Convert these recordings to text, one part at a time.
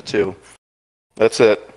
the two. That's it.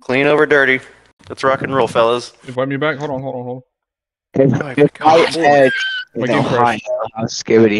Clean over dirty. Let's rock and roll, fellas. Invite me back. Hold on, hold on, hold on. If, my if I had My game crashed. I'll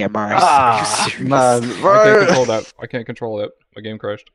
am I? Ah, man, I can't control that. I can't control it. My game crashed.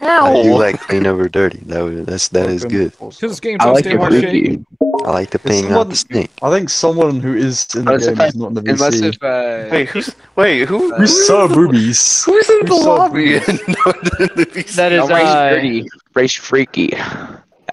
I do like clean over dirty. That was, that's that is good. Because this game's I like it unstable as shit. rookie. I like the If thing on someone- the snake. I think someone who is in the game I- is not in the VC. if uh, Wait, who's wait who? Who's so boobies? Who's in the who's so lobby? That is no, race I. dirty, race freaky.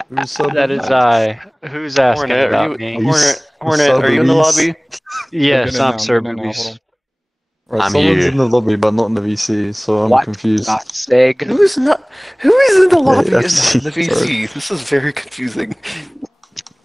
Who's so That is? I. Who's asking Hornet, are about you, me? Hornet, Hornet, are you in the lobby? Yes, I'm now, Sir get in now, Boobies. On. Right, I'm someone's here. in the lobby but not in the VC, so I'm What? confused. Seg. Who's not? Who is in the lobby? and that's- not in the sorry. VC. This is very confusing.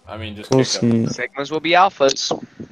I mean, just kick them. Wilson. Sigmas will be alphas.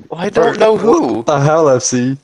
Well, I don't know who. What the hell, FC?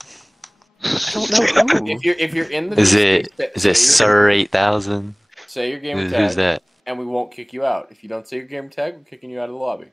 I don't know who. If you're if you're in the Is VC, it it Sir Eight Thousand? Say your gamer Who's, tag, who's that? and we won't kick you out. If you don't say your gamer tag, we're kicking you out of the lobby.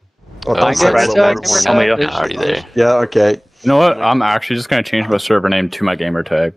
Oh, I don't get say it. that. Tag, Tell me It's- I'm already there. Yeah, okay. You know what? I'm actually just gonna change my server name to my gamer tag.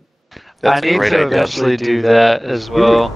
That's I a need to idea. eventually do that as well.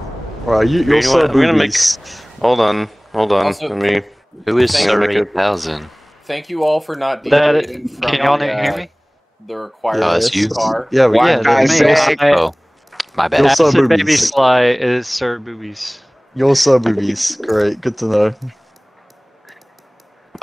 Right, you, You you're know so I'm gonna make- boobies. Hold on, hold on. Also- Let me. Who is Thank Sir you. Eight Thousand? Thank you all for not That- deviating from Can y'all the, not hear uh, me? the required Oh, that's you? car. Yeah, we Why can. guys me. say- I- Oh, my bad. You're so Acid Baby. Sly is Sir Boobies. You're so boobies. Great, good to know.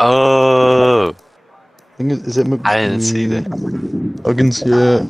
Oh, I think it- is it Mc- I didn't see mm. that. Huggins, yeah.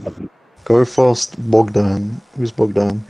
Go fast, Bogdan. Who's Bogdan?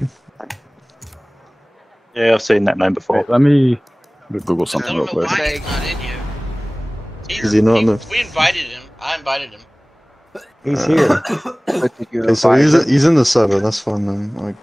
Yeah, I've seen that name before. Wait, let me Google something real quick. Why he's not in here. He's- Is he not in the- We invited him. I invited him. He's here. Okay, so he's, he's in the server, that's fine then. Like,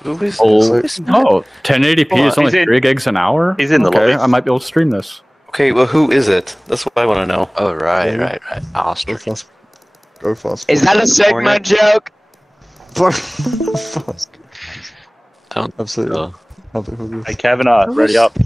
it's- Who is? Oh, is- oh 1080p Hold on, is only he's in- three gigs an hour. he's in the okay, lobby. I might be able to stream this. Okay, well, who is it? That's what I want to know. Oh, right, Yeah. right, right. Ah, go Ostrich. fast. Go fast. Is that a Sigma Hornet. joke? Fuck. I don't Absolutely. know. Have it, have it. Hey, Kavanaugh, ready up.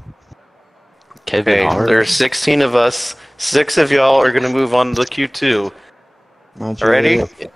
Kevin Okay, Hart. there's 16 of us. Six of y'all are gonna move on to the Q2. Magic.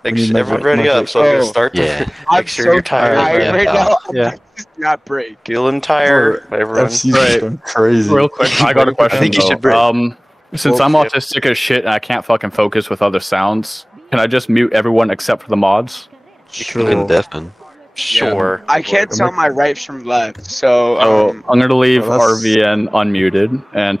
Ready? Yeah. Like, need ready up. magic. So I'm gonna Oh. start. To Yeah. I'm make sure so you're tired. tired yeah. right now. Yeah. Not break. Feeling tired, everyone. FC's Right. crazy. Real quick, I got a question. think you though. should break. Um, since Well, I'm yeah. autistic as shit and I can't fucking focus with other sounds, can I just mute everyone except for the mods? You can deafen. Sure. I can't tell my right from left, so So um, I'm gonna leave well, RVN unmuted and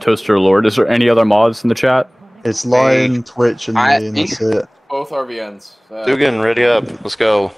Toaster Lord. Is there any other mods in the chat? It's Lion, Twitch, and I me, and that's it. Both RVNs. Uh, Dugan, ready up. Let's go.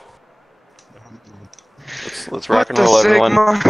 Let's, let's rock and what the roll, everyone.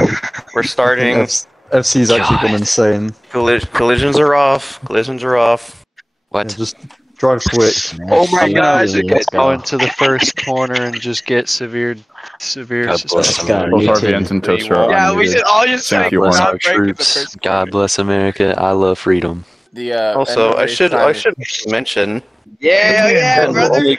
We're starting. F- FC's actually gone insane. Colli- collisions are off. Collisions are off. Yeah, What? just drive quick. Oh my Yeah, god! Let's go into the first corner and just get severe, severe God bless suspension. Both America. RVNs and Toaster are off. Yeah, we should all just Thank like you, Bless Warner. not our break the troops. first God bless America. I love freedom. The uh, Also, end I should I should mention Yeah, yeah, ten brother. only-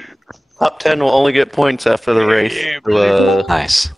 top ten will only get points after the race. So, uh, Nice.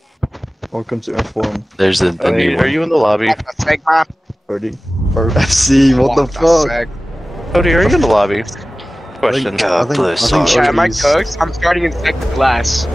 Welcome to F1. There's the, the I mean, new are one. you in the lobby? Sigma. 30. For FC, what the fuck? Seg. Cody, are you in the lobby? Question. I God think- bless I Yeah, am I OG's cooked? I'm starting in second class.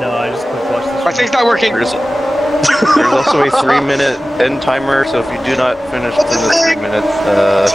No, I just quick watch this. My thing's not working. There's, there's also a three minute end timer, so if you do not finish within the three minutes, uh,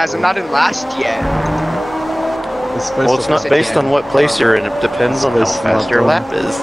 Guys, I'm not in last yet. It's Well, it's not based on what place you're in, it depends on how fast your lap is.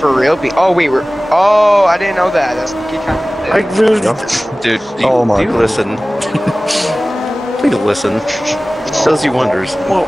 For real? Be- oh, wait, we're. Oh, I didn't know that. That's the kind I really, Yeah. dude, do you, Oh my do you God. listen? Please listen. It does you wonders. Whoa.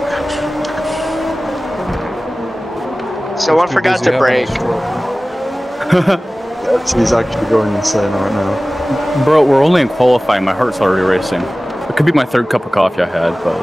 Someone forgot to brake. He's actually going insane right now. Bro, we're only in qualifying. My heart's already racing. It could be my third cup of coffee I had, but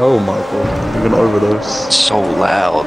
Oh my god, you're gonna overdose. So loud.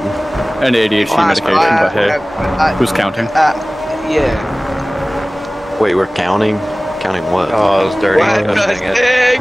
and ADHD Last medication. lap, But hey, uh, who's counting? uh, yeah. Wait, we're counting? Counting what? Oh, it was dirty. What the dang it. heck?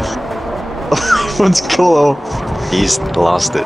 Everyone's cool. He's lost it.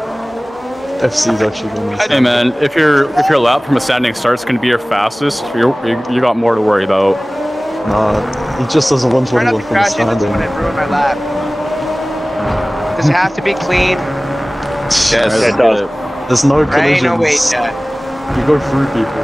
FC's actually going insane. Hey man, if your if your lap from a standing start's gonna be your fastest, you're, you you got more to worry about. Nah, He just doesn't want Try not from crash into standing. someone and ruin my lap. Does it have to be clean? Yes. Yeah, it does. There's no Right? collisions. No, wait. Uh, You go through people.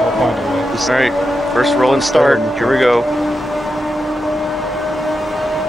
I'll find a way. All right, first roll and start. Here we go.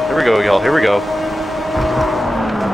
Here we go, y'all. Here we go.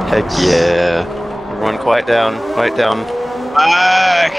Heck yeah. Everyone, quiet down. Quiet down. fuck.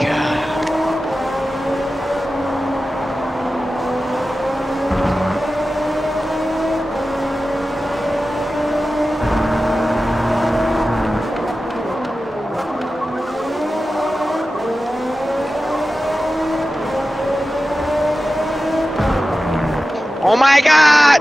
Oh my god!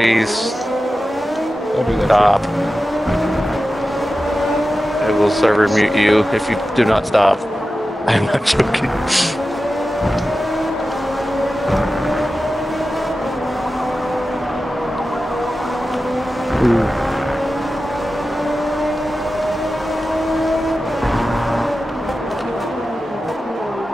Please Don't do that. stop. I will server mute you if you do not stop. I'm not joking.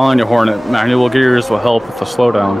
Telling you, Hornet, manual gears will help with the slowdown.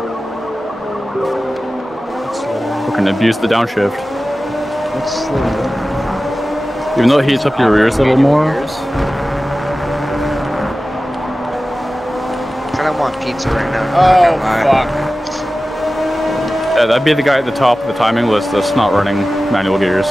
We can abuse the downshift. let's slow down. Even though it heats up your rears a little more. I Kinda want pizza right now. Oh, Not gonna lie. fuck. Yeah, that'd be the guy at the top of the timing list that's not running manual gears.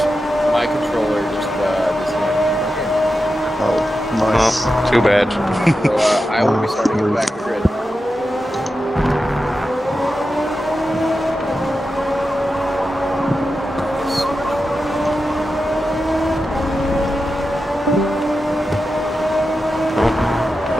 Too bad. So uh, I will be starting to back to the grid.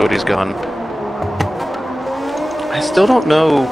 Odie's gone. I still don't know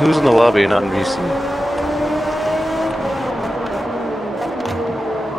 who's in the lobby and in VC.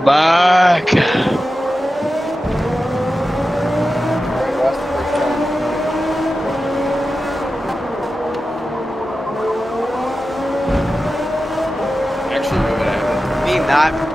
Fuck.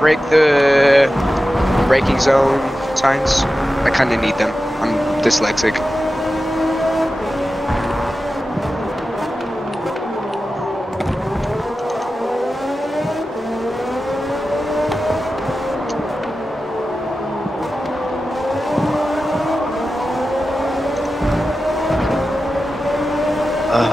Break the braking zone signs? I kinda need them. I'm dyslexic.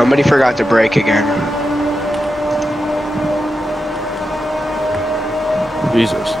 Somebody forgot to brake again. Jesus.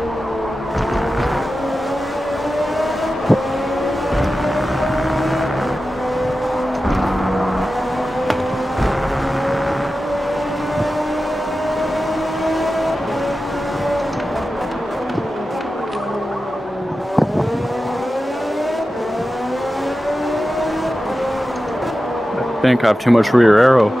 Think I have too much rear aero. You know,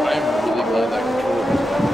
I'm really glad that controller was not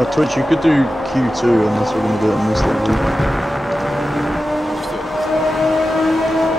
Uh, Twitch, you could do Q2 unless we're gonna do it in this level.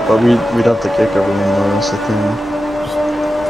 But we, we'd have to kick everyone though, that's the thing.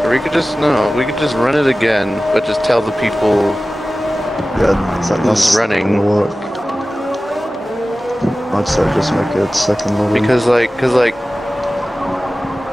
Or we could just no, we could just run it again, but just tell the people Yeah, it's like that's running? work. Say just make it second level. because like because like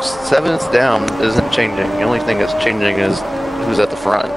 seventh down isn't changing. The only thing that's changing is who's at the front.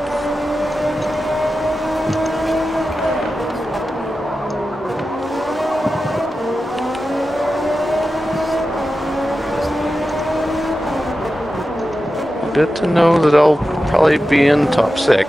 Good to know that I'll probably be in top six.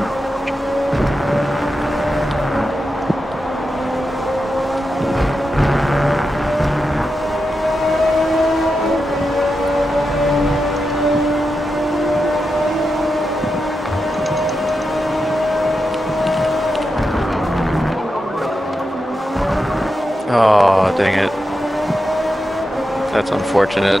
Unfortunate.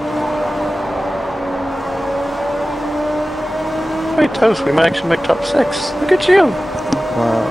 Wait, Toast, we might actually make top six. Look at you. Wow.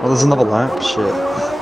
Well, there's another lap. Shit.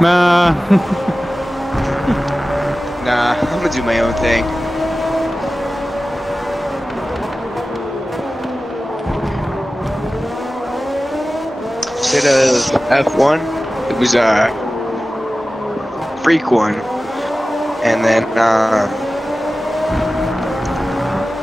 Nah. Nah, I'm gonna do my own thing. Instead of F1, it was a freak one. And then uh,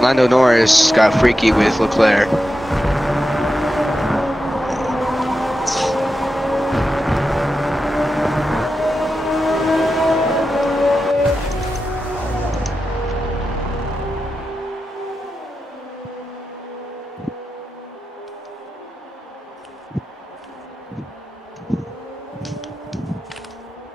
Lando Norris got freaky with Leclerc.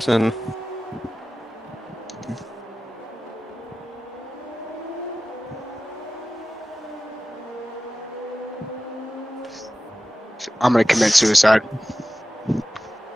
Get them laps in. I'm gonna commit suicide.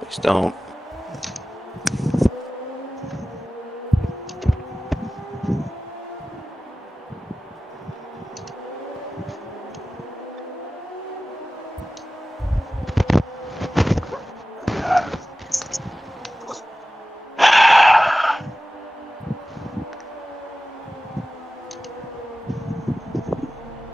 Please don't.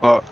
Fuck.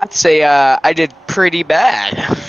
I'd say uh, I did pretty bad.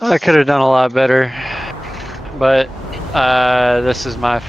I could have done a lot better, but uh, this is my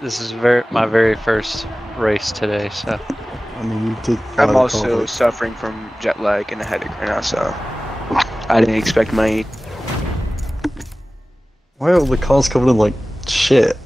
this is very my very first race today, so I mean, you did. I'm uh, also cover- suffering from jet lag and a headache right now, so I didn't expect my. Why are all the calls coming in like shit?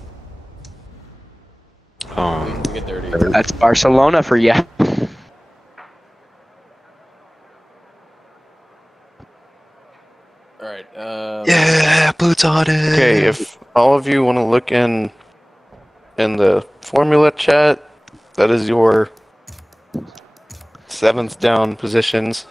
Um, We get dirty. That's Barcelona for ya. All right. Um, Yeah, boots on it. okay, if all of you want to look in in the formula chat, that is your seventh down positions.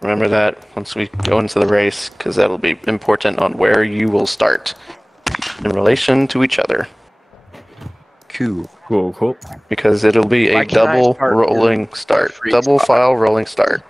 Remember that once we go into the race, because that'll be important on where you will start in relation to each other. Cool. Cool, cool. Because it'll be a Why can't I double start rolling start, double spot? file rolling start.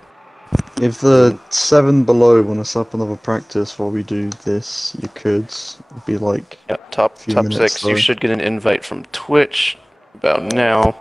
If the seven below want to set up another practice while we do this, you could. It'd be like Yep, top top minutes, six. You should get an invite from Twitch about now.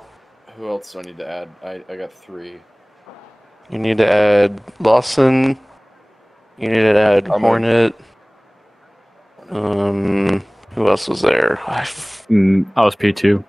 Who else do I need to add? I, I got three. You need to add Lawson. You need to add I'm in. Hornet. Um, who else was there? I f- Mm, I was P2.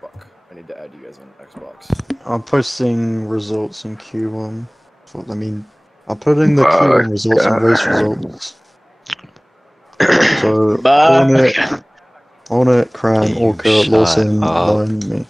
Fuck. I need to add you guys on Xbox. I'm posting results in Q1. What I mean, I'm putting the Q1 results and race results. So Fuck. Hornet, Hornet, Cran, You Orca, Lawson, up. Lion, me.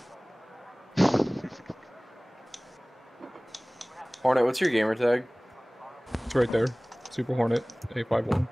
Hornet, what's your gamer tag? It's right there. Super Hornet A51.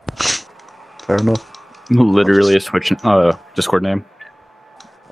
Fair enough. Literally a Switch uh Discord name.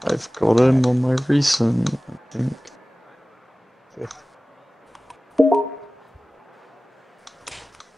I've got him on my recent, I think.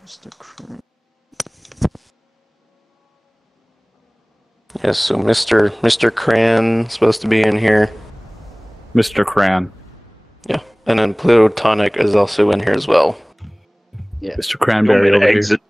Mr. Cran. Yes, so Mr. Mr. Cran supposed to be in here. Mr. Cran. Yeah. And then Plutonic is also in here as well. Yeah. Mr. You want Cranberry me to over here. exit?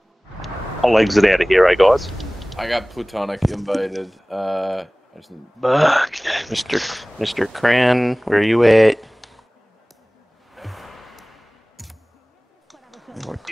I'll exit out of here, eh, guys? I got Plutonic invited. Uh, just Mr. Mr. Cran, where are you at?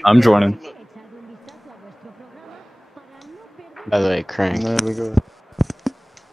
I'm joining. By the way, Krank. There we go.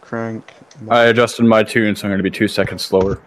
Krank. I adjusted my tune, so I'm going to be two seconds slower.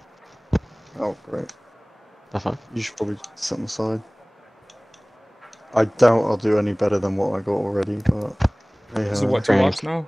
Oh, great. The fuck? You should probably set them aside. I doubt I'll do any better than what I got already, but. Hey, So what, two Krank. laps now?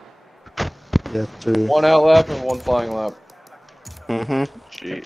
Yeah, two. one out lap and one flying lap. Mm-hmm. Gee.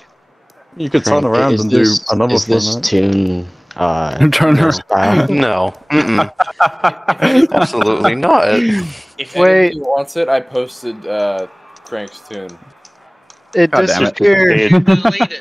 You could turn around and this, do another Is this one, tune, uh, Turn around. No. Mm-mm. Absolutely not. If Wait. anybody wants it, I posted uh, Krank's tune. It God damn it. disappeared.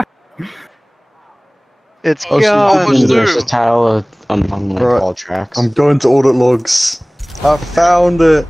Delete it. It's Oh, so gone. Almost through. versatile among like, Right. all tracks. I'm going to audit logs. I found it!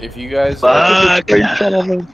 If you guys, Fuck. if you guys are ready,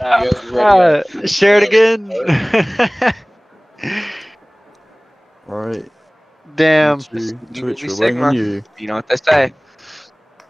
Ah, share it again. Alright. Damn. Twitch, We Twitch, we're waiting on you. You know what they say.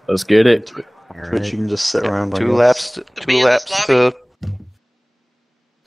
Let's get it. Twitch, Alright. you can just sit around. I Two laps. Two laps to.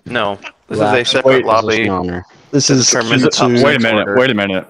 No, this Lap is a separate Wait, lobby. Position honor. This is Q2. Wait a minute. Wait a minute.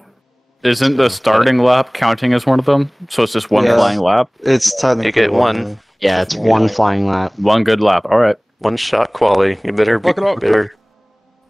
Isn't the starting lap counting as one of them? So it's just one Yeah. flying lap? It's technically You get one. yeah. Yeah, it's one flying lap. One good lap. All right. One shot quality. You better be up. better.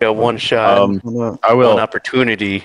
Get one shot. Um, no. I one will. opportunity.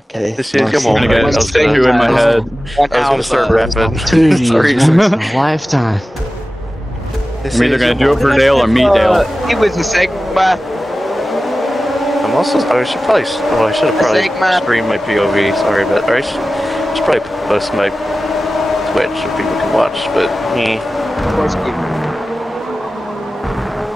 Okay. This is come on. gonna I was two gonna, in my head. One I was gonna start rapping. Opportunities Sorry. once in a lifetime. This I'm either gonna do it for Dale or meet Dale. Uh, He was a Sigma. I'm also. I should probably. Oh, I should have probably Sigma. streamed my POV. Sorry, but or I should, should probably post my Twitch so people can watch. But me, Korski.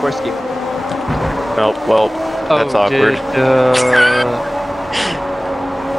Korski. no. Well, that's Oh, awkward. Did, uh,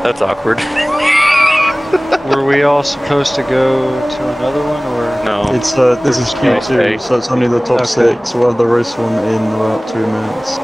That's awkward. were we all supposed to go to another one, or no. It's uh, this is Q2, so it's only the top Okay. six. We'll have the race one in about two minutes.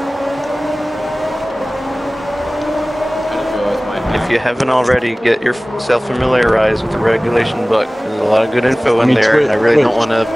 I just realized my If you haven't already, get yourself familiarized with the regulation book. There's a lot of good info I in mean, there, and I Twitch- really don't want to.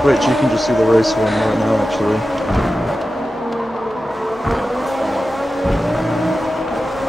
Twitch, you can just see the race one right now, actually.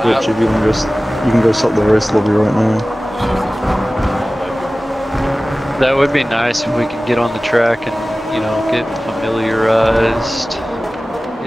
Twitch, if you can just you can go stop the race lobby right now. that would be nice if we could get on the track and you know get familiarized.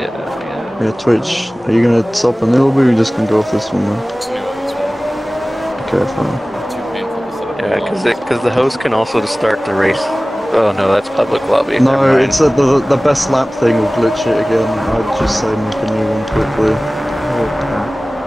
Yeah, yeah. Yeah, Twitch, are you gonna stop in the lobby or are you just gonna go off this one then? It's new, it's Okay, fine. too painful to set up. Yeah, because because the host can also just start the race. Oh no, that's public lobby. No, it's uh, the the best lap thing will glitch it again. I'd just say make a new one quickly.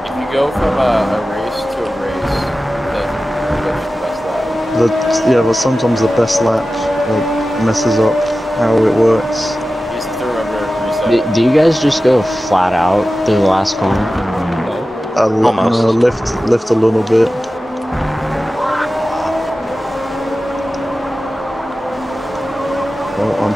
If you go from a, a race to a race, that's, that's the best lap. The, yeah, but sometimes the best lap like messes up how it works. You just have to remember to Do, do you guys just go flat out through the last corner? Uh, Almost. uh, lift lift a little bit.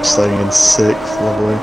I'm staying in sixth, lovely.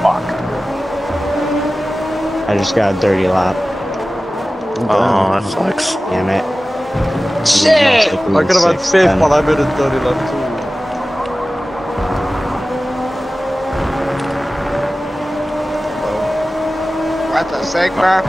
Fuck. I just got a dirty lap. Oh, that sucks. Damn it. Shit! I could have had fifth, but I made a dirty lap too. What the Sigma?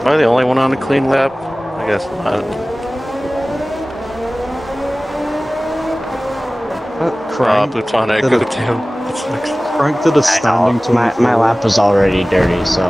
Am I the only one on a clean lap? I guess not. Krank, plutonic. did, Oh, a, damn. That sucks. Krank did a standing to My, my lap was already dirty, so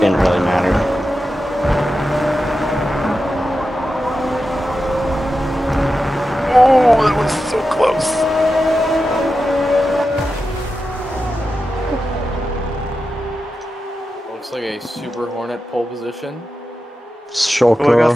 didn't really matter.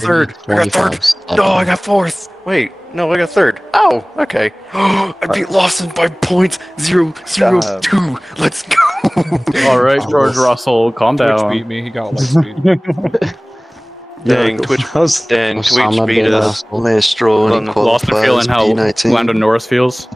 Third. I got third. 25 No, I got fourth. Wait, no, I got third. Oh, okay. I beat Lawson by point zero zero two. Let's go. All right, George Russell, calm Twitch down. beat me. He got light speed. Dang, Twitch. I was, Dang, Twitch beat us. Laden. Maestro Well, and he Lost the feeling qualifies how P19. Lando Norris feels.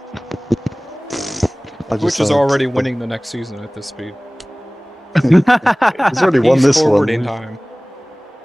I just Twitch is uh, already winning the next season at this speed. He's already won He's this forward one. in time.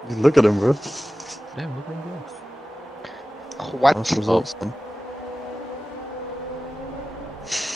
Look at him, bro. Damn, look at this. What? That's results.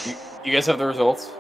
You, you guys have the results?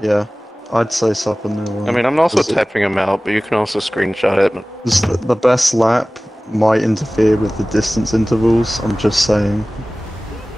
Yeah. I'd say something new. I mean, I'm also typing them out, but you can also screenshot it. The, the best lap might interfere with the distance intervals, I'm just saying.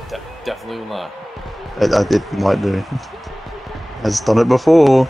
De definitely will not. It, uh, it might do. Has done it before.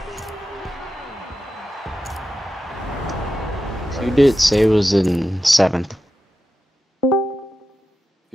You did say it was in 7th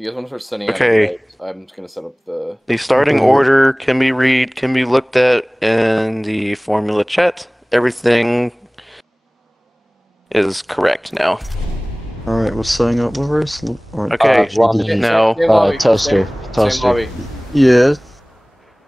you guys want to start sending out Okay. I'm just gonna set up the. The starting Okay. order can be read, can be looked at in the formula chat. Everything is correct now. Alright, we're setting up the race. Alright. Okay, Uh, Rodney. now Same Uh, lobby, toaster, same- same toaster. lobby. Yeah,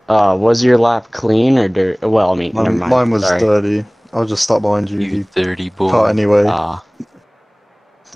Uh, was your lap clean or dirt? Well, I mean, never mine, mind. mine was Sorry. dirty. I'll just stop behind you. You You dirty boy. cut anyway. Ah,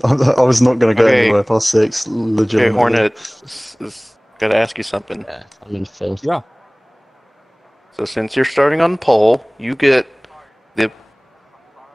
I was not gonna go Okay. anywhere past six. okay, Hornet, s- s- gotta ask you something. yeah, I'm in fifth. Yeah. So since you're starting on pole, you get the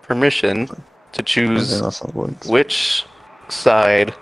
permission to choose that's how it works. which side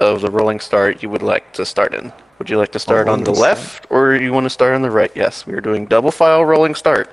of the rolling start you would like to start in. Would you like to start on the left or you want to start on the right? Yes, we are doing double file rolling start.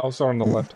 I'll start on the left.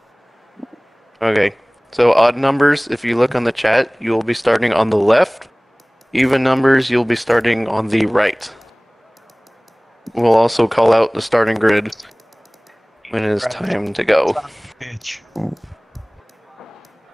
Okay. So odd numbers, if you look on the chat, you will be starting on the left. Even numbers, you'll be starting on the right. We'll also call out the starting grid when it is time to go.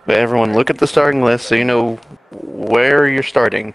But everyone, look at the starting list so you know where you're starting.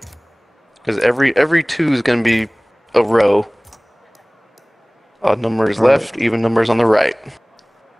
Because every every two is going to be a row. Odd numbers Alright. left, even numbers on the right. All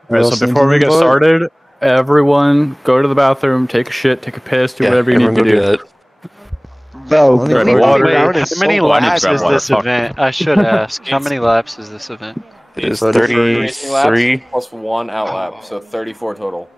right, so before we get started, everyone go to the bathroom, take a shit, take a piss, do whatever you need to everyone go do. that. No, I think Grab we're- water. Wait, Down how is many so- I need to laps is water, this fuck. event? I should ask. How many laps is this event? It is 33. 33. plus one out lap, so 34 total.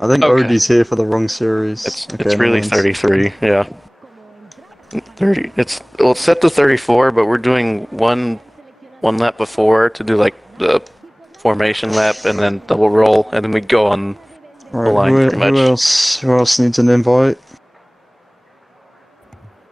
I think Okay. Odie's here for the wrong series. It's Okay, it's really 33. Yeah. 30. It's well, it's set to 34, but we're doing one one lap before to do like the formation lap and then double roll, and then we go on. Alright, line, who, who else? Who else needs an invite?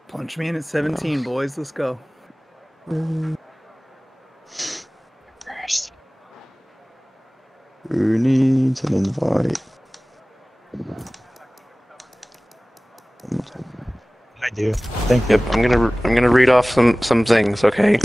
Punch me in at 17, boys. Let's go. Who needs an invite? I do. Thank you. Yep, I'm gonna I'm gonna read off some some things. Okay.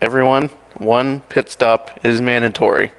Everyone, one pit stop is mandatory.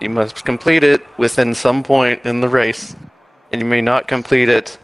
You must complete it within some point in the race, and you may not complete it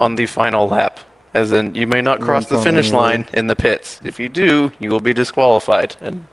on the final lap. As in, you may not cross the finish line in the pits. If you do, you will be disqualified. And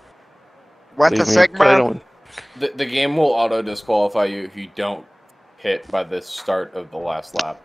What the me sigma? The, the game will auto disqualify you if you don't hit by the start of the last lap.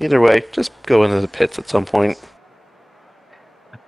Either way, just go into the pits at some point.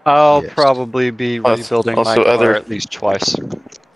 I'll Yes. probably be Also- rebuilding also my car other- at least twice.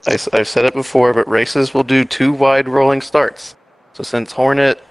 I, have said it before, but races will do two wide rolling starts. So since Hornet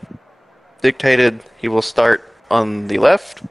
dictated he will start on the left,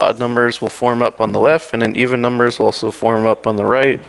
odd numbers will form up on the left, and then even numbers will also form up on the right.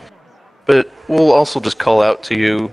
But we'll also just call out to you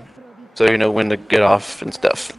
so you know when to get off and stuff.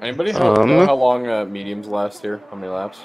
Anybody know, Um, know how long uh, mediums last here? How many laps?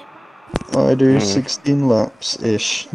I do Hmm. 16 laps ish.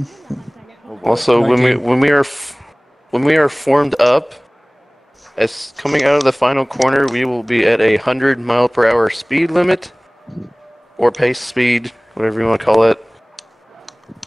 Oh. Also, when we when we are f- when we are formed up, as coming out of the final corner, we will be at a hundred mile per hour speed limit, or pace speed, whatever you want to call it.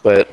But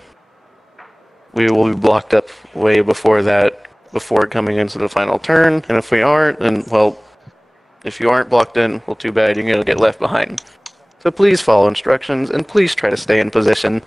we will be blocked up way before that, before coming into the final turn. And if we aren't, then, well, if you aren't blocked in, well, too bad, you're going to get left behind. So please follow instructions and please try to stay in position.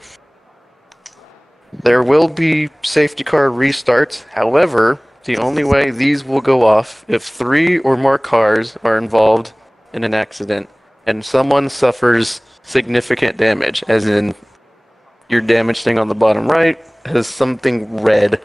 There will be safety car restarts. However, the only way these will go off if three or more cars are involved in an accident and someone suffers significant damage, as in your damage thing on the bottom right has something red.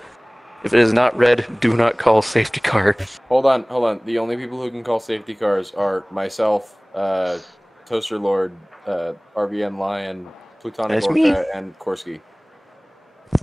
If it is not red, do not call safety car. Hold on, hold on. The only people who can call safety cars are myself, uh, Toaster Lord, uh, RVN Lion, Plutonic Orca, and Korski.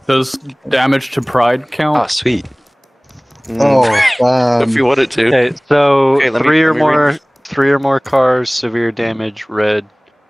Does damage to pride count? Ah, sweet. Mm. Oh, damn. if you want it to. Okay, so Okay, let me- three or let read more, three or more cars, severe damage, red.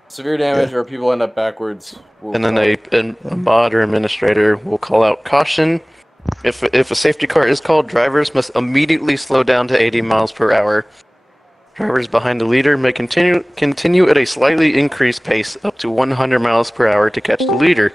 Severe damage or people end up backwards. will And then a, an- a mod or administrator will call out caution. If, if a safety car is called, drivers must immediately slow down to 80 miles per hour. Drivers behind the leader may continue continue at a slightly increased pace up to 100 miles per hour to catch the leader.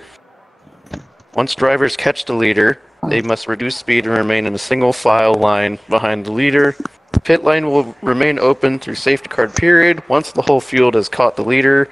Once drivers catch the leader, they must reduce speed and remain in a single file line behind the leader. The pit lane will remain open through safety car period. Once the whole field has caught the leader,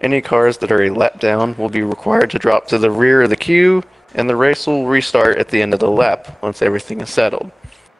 any cars that are a lap down will be required to drop to the rear of the queue, and the race will restart at the end of the lap once everything is settled.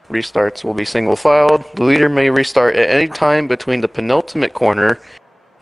Restarts will be single filed. The leader may restart at any time between the penultimate corner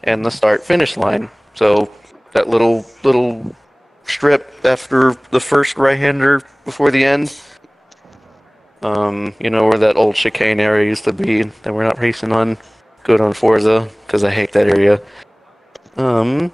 and the start finish line. So that little little strip after the first right hander before the end. Um, you know where that old chicane area used to be that we're not racing on. Good on Forza because I hate that area. Um,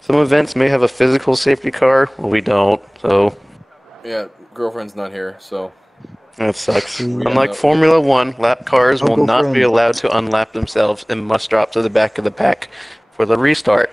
some events may have a physical safety car. Well, we don't, so Yeah, girlfriend's not here, so. that sucks. Unlike Formula One, lap cars will Uncle not be allowed to unlap themselves and must drop to the back of the pack for the restart.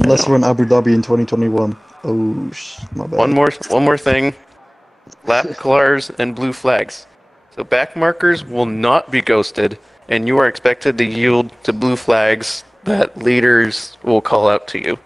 Unless we're in Abu Dhabi in 2021. Oh, sh- my bad. One more, one more thing. Lap cars and blue flags. So back markers will not be ghosted, and you are expected to yield to blue flags that leaders will call out to you.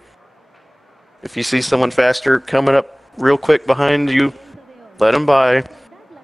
If you see someone faster coming up real quick behind you, let them by,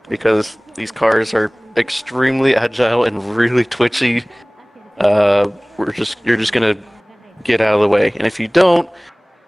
because these cars are extremely agile and really twitchy. Uh, we're just you're just gonna get out of the way, and if you don't,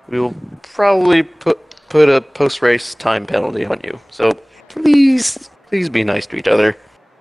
we'll probably put put a post race time penalty on you. So please, please be nice to each other.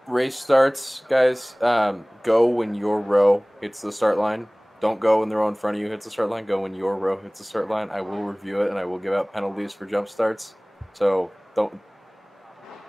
Race starts, guys. Um, go when your row hits the start line. Don't go when the row in front of you hits the start line. Go when your row hits the start line. I will review it and I will give out penalties for jump starts. So don't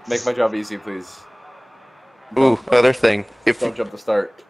make my job easy, please. Ooh, other thing. If Don't jump the start.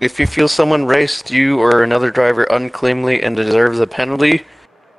If you feel someone raced you or another driver uncleanly and deserves a penalty,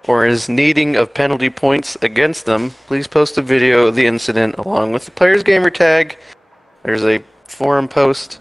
or is needing of penalty points against them, please post a video of the incident along with the player's gamer tag. There's a forum post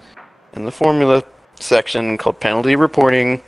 in the formula section called penalty reporting,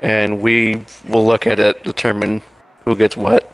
and we will look at it, determine who gets what.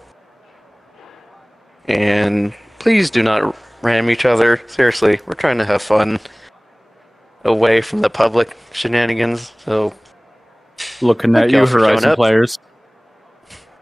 And please do not ram each other. Seriously, we're trying to have fun away from the public shenanigans. So, Looking at Thank you, y'all for showing Horizon players.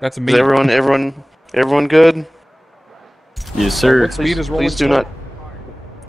That's is me. everyone, everyone, everyone good? Yes, sir. What speed is rolling? Please do not.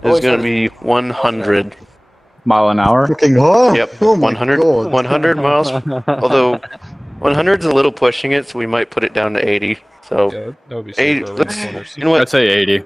It's going to be 100. Mile an hour. Fucking hard. Yep, Oh 100, 100 miles. Although 100 is a little pushing it, so we might put it down to 80. So, Yeah, that would be Eight- super early in let's- you know what? I'd say 80.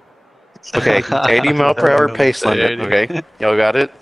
Okay, 80 mile per hour pace Say limit. 80. Okay, y'all got it.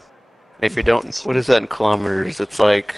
If you don't, what is that in kilometers? It's like,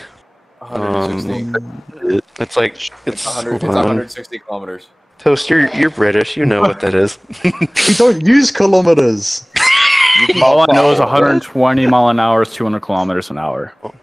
160. Um, it's like, it's. 100, it's 160 kilometers. Toast, you're you're British. You know what that is. We don't use kilometers. All I know is 120 mile an hour is 200 kilometers an hour. Hold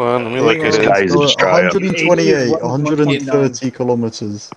on, let me look at This it. guy's 128, 130 kilometers.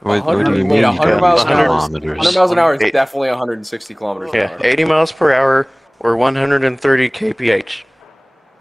What, what do 100 you mean? 100 miles an hour. kilometers? 100 miles an hour is definitely 160 kilometers an Yeah, hour. 80 miles per hour or 130 kph.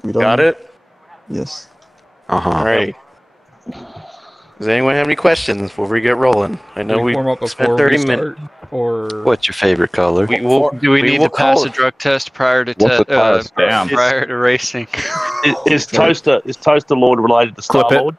We don't Got it? Yes. Uh huh. All right. Does anyone have any questions before we get rolling? I know we we spent 30 we minutes. or What's your favorite color? We will. Do we, need will to pass a drug test prior to te- uh, test? Damn. prior to racing? Is, is Toaster is Toaster Lord related to Star Lord?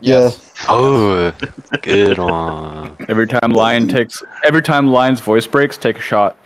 Yes. Oh, good one. Every time Lion takes, every time Lion's voice breaks, take a shot.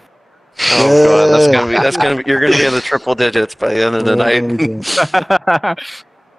Oh god, that's gonna be that's gonna be you're gonna be in the triple digits by the end of the night.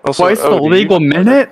Also, Twice the Odie, you- legal minute.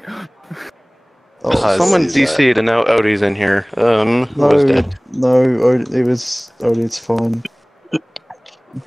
Oh, Someone. DC'd and now Odie's in here. Um, who was no, dead? no, Od- it was Odie. It's fine.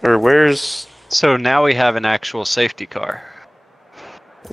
Or where's So now we have an actual safety car.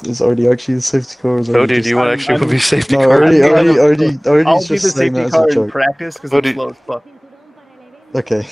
Is Odie actually the safety car? Or is Odie? just- Do you want to I'm- actually I'm- be safety No, car? Odie, I'm Odie, gonna- Odie, Odie's I'll be the just saying safety that as a car in joke. practice because What I'm did- slow as fuck. Okay.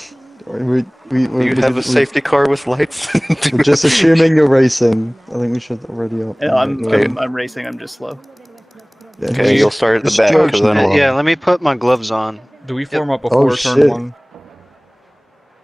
We, we, we, You we, have we, a safety car with lights. We're just assuming you're racing. I think we should already up. Yeah, I'm, Okay. I'm, I'm racing. I'm just slow. Yeah, okay, you'll start at the back charge then Yeah, let me put my gloves on. Do we form up before Oh, turn shit. one?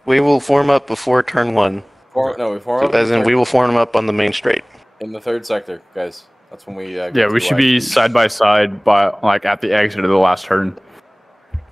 we will form up before turn one. For, no, we form up As in, in we will form up on the main straight. in the third sector, guys. That's when we. Uh, Yeah, we should light. be side by side, by like at the exit of the last turn.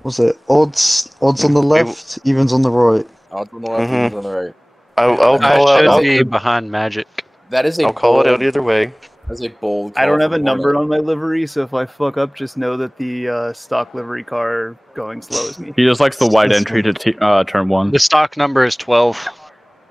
Was it odds? Odds on the left, evens on the right. Odds on the left, Mhm. and on the right. I'll, I'll I call out. should I'll, be behind Magic. That is a. I'll call it out either way. That's a bold. I don't have a number on my livery, so if I fuck up, just know that the uh, stock livery car going slow is me. He just likes the wide entry to t- uh, turn one. The stock number is 12.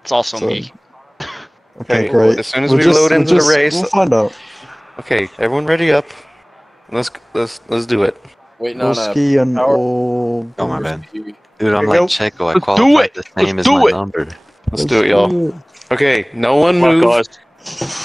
It's also So- me. Okay, Okay, great. as soon as We'll we just- load we'll into the race- we'll find out. Okay, everyone ready up. Let's let's let's do it. Waiting on a. And power- all. Oh my bad. Here Dude, I'm like go. Checo. I Let's do qualified it. the same Let's as do my it. number. Let's do it, y'all. Okay, no one Come on, move.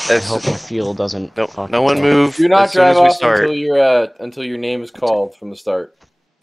I hope my fuel doesn't. no, no one move. Do not as soon drive as we off start. until your uh, until your name is called from the start.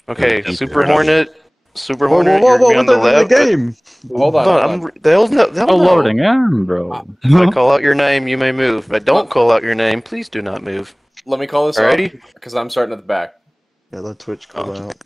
Okay, Yeah, Super. Hornet. Super Whoa, whoa, Hornet, whoa, you're whoa, gonna be on we're the done with left. the game. Hold on. Hold hold on, on. I'm, they'll know. They'll Oh, know. loading in, bro. If I call out your name, you may move. If I don't call out your name, please do not move. Let me call this Alrighty. off because I'm starting at the back. Yeah, let Twitch call Oh. out.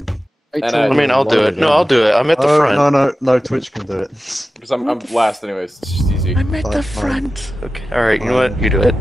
And I mean, I'll do it. No, I'll do it. I'm at the Oh, front. no, no, no, Twitch can do it. Because I'm, I'm last anyways. It's just easy. I'm at the front. Okay. All right. You know what? You do it.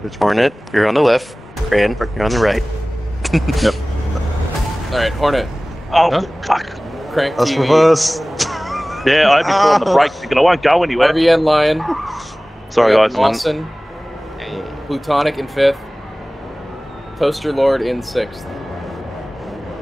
Twitch Hornet, you're on the left. Krank, you're on the right. Yep. All right, Hornet, Oh, Huh? fuck. crank That's TV, reverse. Yeah, I had been pulling the brake thinking I won't go anywhere. RVN Lion, Sorry, we got guys. Lawson, Plutonic in fifth, Toaster Lord in sixth.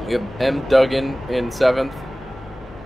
We have M Duggan in seventh,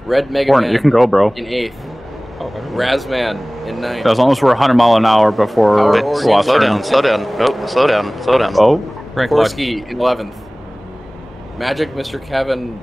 Red Mega Hornet, Man you can go, bro. in eighth, Oh, I. Razman in ninth. As long as we're 100 mile an hour before Power the Slow down. Slow down. Nope. Slow down. Slow down. Oh, Rank light. Korski in 11th. Magic Mr. Kevin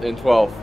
in 12th.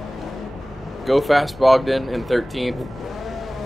Go Fast Bogdan in 13th.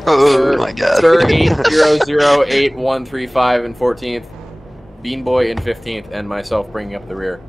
Oh Sir- my god. Sir 8008135 in 14th. Bean Boy in 15th. And myself bringing up the rear.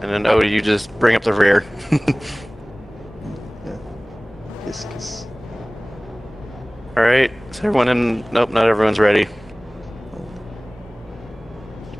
And then oh, you just bring up the rear. yeah. Kiss, kiss. All right. Is everyone in? Nope. Not everyone's ready.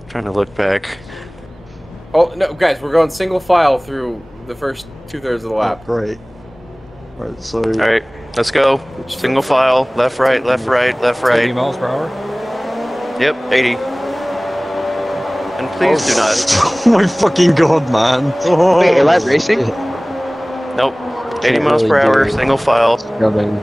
Trying to look back. Oh, no, guys, we're going single file through the first two thirds of the Oh, lap. great. Right, so All right. Let's go. Single file. Left, right. Left, right. Left, right. 80 miles per hour. Yep. 80. And please do not. oh my fucking god, man. Oh. Wait, live racing? Nope. 80 Can't miles really per hour. it. Single file. Scrubbing.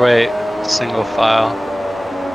Wait, single file.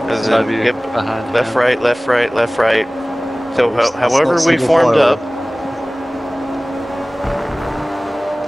As in, yep. behind Left, him. right, left, right, left, right. So ho- That's however we formed file. up,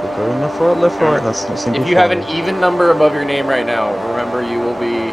We're going left, right, left, right. That's not single If you have an even number above your name right now, remember you will be.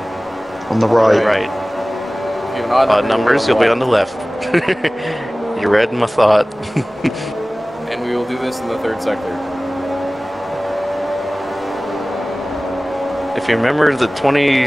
On the right, right. right. If you have an odd, Odd number, numbers, you'll be on the left. you read my thought. And we will do this in the third sector. if you remember the 20,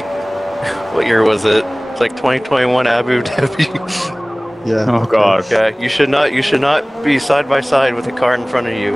what year was it? It's like 2021 Abu Dhabi. Yeah. oh god. okay, you should not, you should not be side by side with a car in front of you.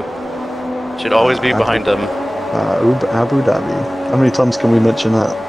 Should always be behind them. Uh, Abu Dhabi. How many times can we mention that?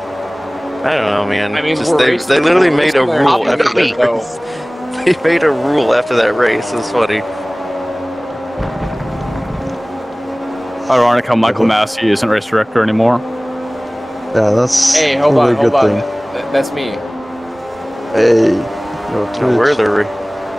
I don't know, man. I mean, Just they, they literally made a racing there rule after that race. They made a rule after that race. It's funny. Ironic how Michael Masi isn't race director anymore. Yeah, that's Hey, hold probably on, a good hold on. thing. Th- That's me. Hey, you're No, we're Twitch. the re-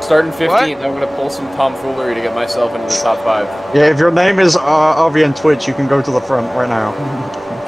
Starting 15th, I'm going to pull some tomfoolery to get myself into the top five. Yeah, if your name is uh, RVN Twitch, you can go to the front right now.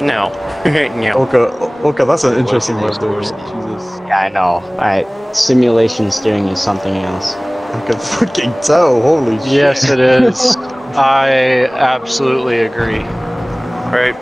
no, no. Okay, okay, that's an interesting way of doing it. Jesus. Yeah, I know. Alright, simulation steering is something else. I can fucking tell. Holy shit. Yes, it is. I absolutely agree. All right,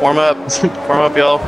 form up, form up, y'all.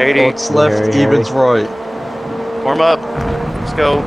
80, Odds left, Very evens right. Warm up. Let's go.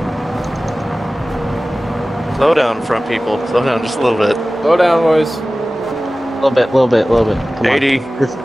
Slow down, front people. Slow down just a little bit. Slow down, boys. A little bit, a little bit, a little bit. Come on. 80,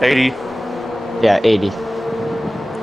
80. Yeah, 80.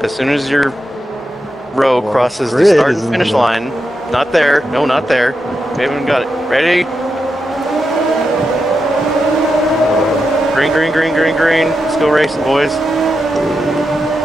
As soon as your row Well, crosses the start and finish line, not there. No, not there. We haven't got it. Ready? Green, green, green, green, green. Let's go racing, boys.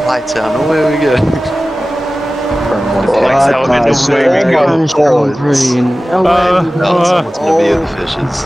Lights out. Away we go. Lights out and my away we go. Orange God. Grand Prix Uh, we. Oh, someone's gonna be the fishes.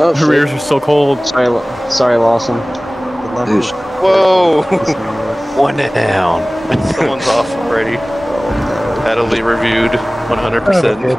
Oh, The shit. rears are so cold. Sorry, sorry, Lawson. The left Oosh. Whoa! is on the left. One down. Someone's off already. That'll be reviewed 100%.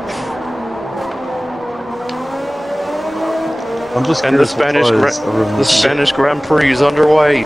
I'm just And the Spanish gra- The Spanish Grand Prix is underway.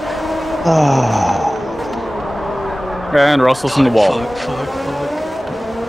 And Russell's in the wall.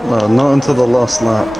No, not until the last lap.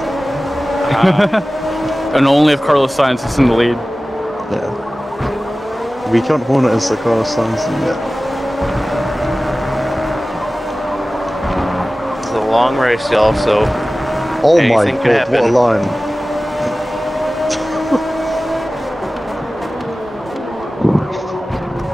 and only if Carlos Sainz is in the lead. Yeah. We can't horn it as the car signs yet. It's a long race, y'all, so Oh my god, can what a line.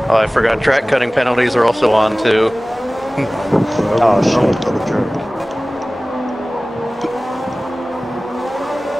oh, I forgot track cutting penalties are also on too. Oh, shit. Oh,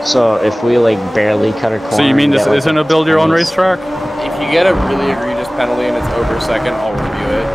So if we like barely cut a corner. So you mean this like, isn't a build your own racetrack? If you get a really egregious penalty and it's over a second, I'll review it.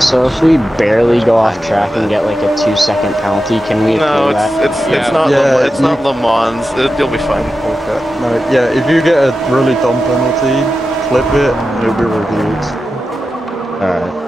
So if we barely go off track and get like a two second penalty, can we No, appeal that? it's it's Yeah. it's not Yeah, Le, it's you- not Le Mans. It, you'll be fine. Okay. No, yeah, if you get a really dumb penalty, flip it and it'll be reviewed. Alright.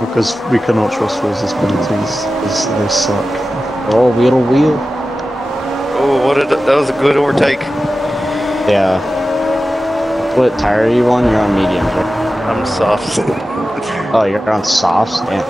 Because we cannot trust Rose's penalties, because they suck. Oh, wheel wheel. Oh, what a, that was a good overtake. Yeah. What tire are you on? You're on medium. right? I'm soft. Oh, you're on softs? Damn.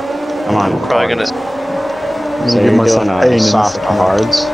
I'm on Probably gonna. I'm So gonna you're give myself doing pain uh, soft second to hards?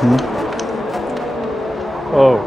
hmm Oh.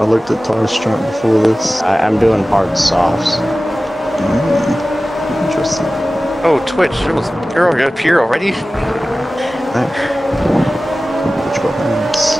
I looked at tire strap before this. I, I'm doing hard softs. Mm. Interesting. Oh, Twitch, it was, you're up here already. Which got hands.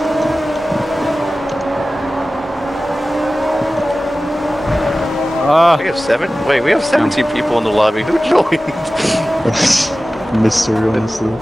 Ah, We have seven. Wait, we have 17 people in the lobby. Who joined? Mystery, honestly.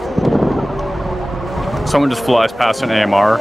someone just flies past an AMR.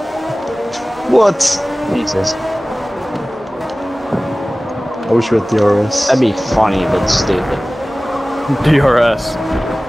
What? Jesus. I wish we had DRS. That'd be funny, but stupid. DRS.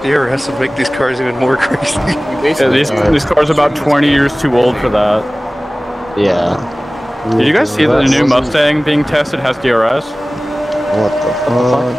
DRS would make these cars even more crazy. You Yeah, basically these, these cars are about 20 years too old for that. Yeah. Did you guys see that the new Mustang being tested has DRS? What the fuck?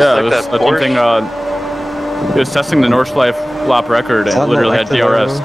Yeah, like it was that attempting, uh, it was testing the Nordschleife lap record and that it literally had DRS.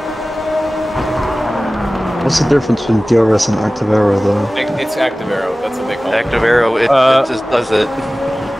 What's the difference between DRS and active aero though? It's active aero. That's what they call it. Active aero, it, Uh, it just does it.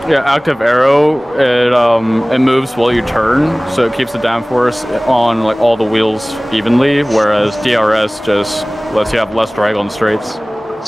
Yeah, active aero, it um it moves while you turn, so it keeps the downforce on like all the wheels evenly, whereas DRS just lets you have less drag on straights.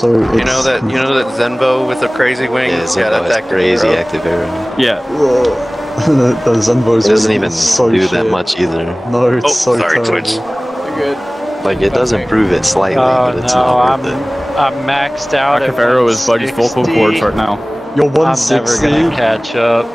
So You know that you know that Zenvo with the crazy wings? Yeah, Zenvo yeah that's has active crazy arrow. active aero. Yeah, the, the Zenvo's It doesn't even so do shit. that much either. No, it's Oh, so sorry, terrible. Twitch. You're good. Like it does Okay. improve it slightly, Oh but it's no, not I'm it. I'm maxed out. active aero is Buddy's vocal 160. cords right now. You're I'm never 160. gonna catch up.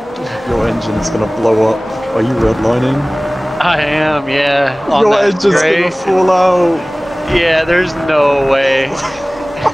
Your engine's gonna blow up. Are you redlining? I am, yeah. On Your engine's gray. gonna fall out. Yeah, there's no way.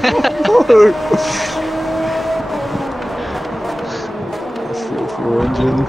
No. I feel for your engine.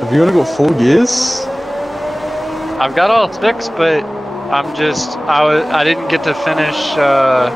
Have you only got four gears? I've got all six, but I'm just I was I didn't get to finish. Uh,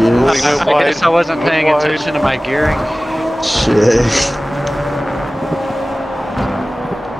When the I, I guess I wasn't paying wide. attention to my gearing. Shit.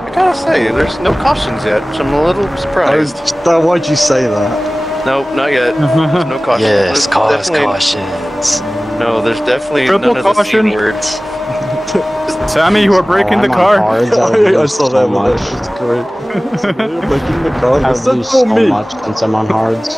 I gotta say, there's no cautions yet, which I'm a little I was, surprised. that, why'd you say that? Nope, not yet. No caution. Yes, There's cause cautions. No, there's definitely Triple none of the caution. C words. Sammy, you are breaking Oh, the car. I I lose saw so that one. much. It's great. You're making the car. I That's lose so so much since I'm on Hards.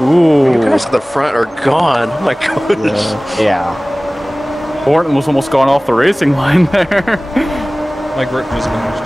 You Ooh. guys at the front are gone. Oh my goodness. Yeah. Yeah. Horton was almost gone off the racing line there. My grip just finished.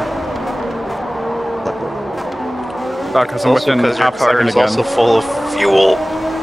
Ah, because I'm Also within because your half car second is again. also full of fuel.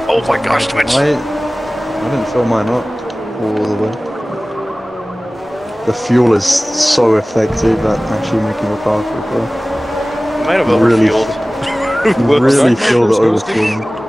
Oh my gosh, Twitch. I, I didn't fill mine up all the way. The fuel is so effective at actually making your car quicker. You might have Really overfueled. You really Whoops. feel the Whoops. overfueling.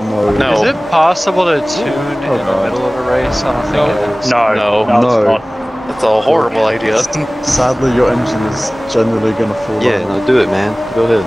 No. No. Is it possible to tune in the middle of a race? I don't think it is. No, No. no, No. it's. That's a horrible idea. Sadly, your engine is generally gonna fall Yeah, down. no, do it, man. Go ahead.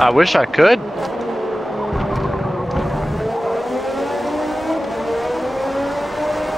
I wish I could.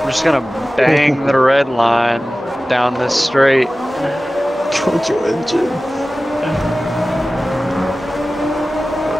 I'm just gonna bang the red line down this straight. God, your engine.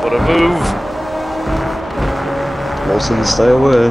What a move. Wilson, stay away.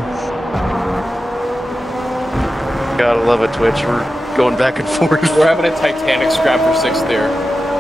Gotta love it, Twitch. We're going back and forth. We're having a Titanic scrap for sixth there.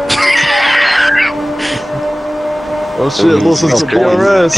Oh shit, Wilson's still the DRS.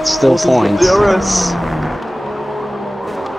It's still Wilson's the points. DRS.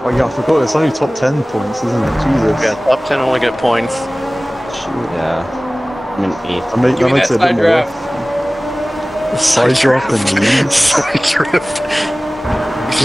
Oh yeah, I forgot. It's only top ten points, isn't it? Jesus. Yeah, top 10 only get points. Shit. Yeah. I'm in eighth. That, make, that makes that it a bit more. draft. Side draft and leads. Side drift.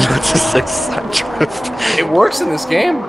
That's just like side drift. It works in this game.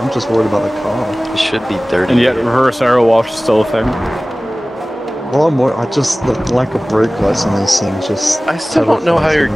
I'm just worried about the car. It should be dirty. And yet, reverse aero wash is still a thing. Well, I'm more. I just the lack of brake lights on these things just. I still don't know how you're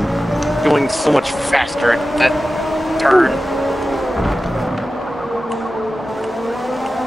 going so much faster at that turn.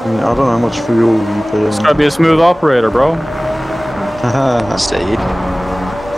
I mean, I don't know how much fuel you put It's in. gotta be a smooth operator, bro. Haha. Stayed.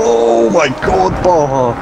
Oh my god, Baja!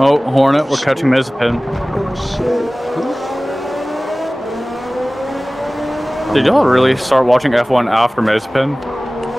Oh, Hornet, we're catching Mazepin. Oh shit. Did y'all really start watching F1 after Mazepin?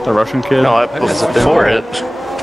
The Russian kid? No, I, just- before it.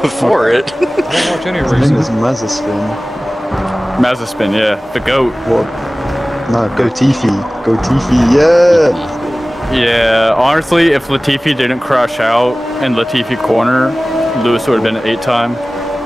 Before it. I don't watch any His name is Mazaspin. Mazepin, yeah. The GOAT. What? No, go Tifi. Go Tifi, yeah! Yeah, honestly, if Latifi didn't crash out in Latifi corner, Lewis would have been an eight time.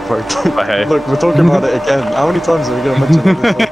But hey. Look, we're talking about it again. How many times are we gonna mention it? this?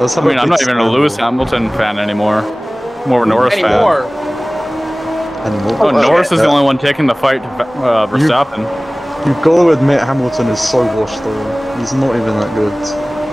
Let's I mean, I'm not even a. Lewis Hamilton fan anymore. More of a Norris Anymore. Anymore. fan. Oh, Norris is the only one taking the fight to uh, Verstappen. You've got to admit Hamilton is so washed though. He's not even that good.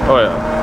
Oh, yeah.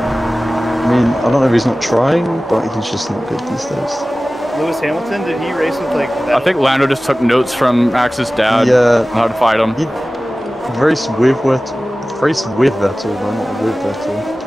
I mean, I don't know if he's not trying, but he's just not good these days. Lewis Hamilton, did he race with like that? I think Lando just took notes from Max's dad Yeah, on how to fight him. he raced with Vettel, raced with Vettel, but not with Vettel.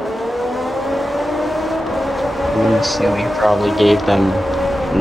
Yes, Yeah, we probably gave them.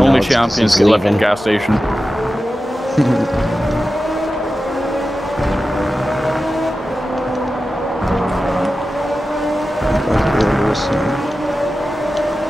Only champions he's get left in leaving. gas station.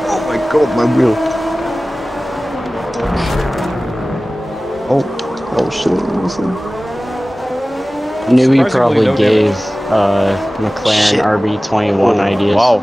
Oh my god, my wheel. Oh, oh shit, listen. I knew he probably no gave uh, McLaren Shit. RB21 ideas. Wow.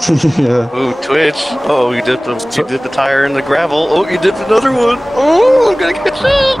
yeah. Ooh, Twitch. Oh, you dipped the you dipped the tire in the gravel. Oh, you dipped another one. Oh, I'm gonna get shot.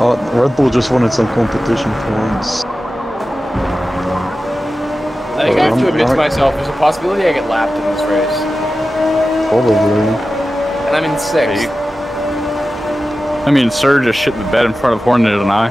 Oh, Red Bull just wanted some competition for once. To admit to myself, there's a possibility I get lapped in this race. Probably. And I'm in sixth. I mean, Serge just shit the bed in front of Hornet and I.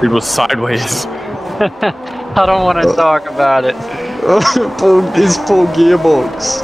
He was sideways. I don't want to talk about it. poor, his poor gearbox.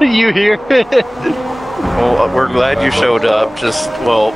you hear it? Well, uh, we're glad you showed up. Just well,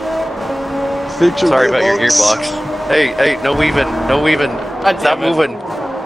Fix your sorry about your gearbox. gearbox. Hey, hey, no weaving, no weaving. Stop moving.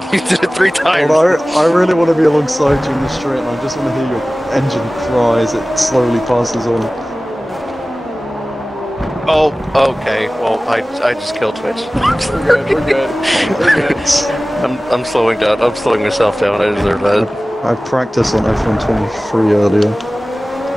You did it three times. Well, I, I really want to be alongside you in the straight, and I just want to hear your engine cry as it slowly passes on. Oh, okay. Well, I I just killed Twitch. We're good, we're good. We're good. I'm I'm slowing down. I'm slowing myself down. I deserve that. I practiced on F123 earlier.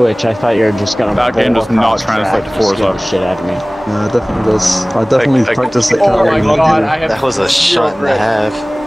Which I thought you were just gonna. That game bowl does not across translate track to and scare Forza. the shit out of me. Yeah, it definitely does. I definitely I- practiced it. Oh my god, I have That was a shot and a grip.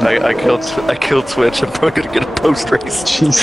Half. I, I killed I killed Switch. I'm probably gonna get a post race. Jeez.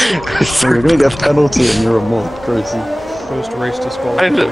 So you're gonna get a penalty and you're a mod. Crazy. Post race I disqualification. did-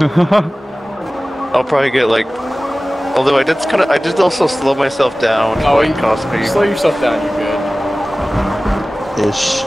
I'll probably get like. Although I did kind of, I did also slow myself down. Oh, like, you cost me. slow yourself down. You're good. Ish.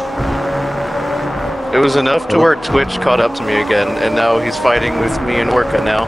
It was enough to where Twitch caught up to me again, and now he's fighting with me and Orca now.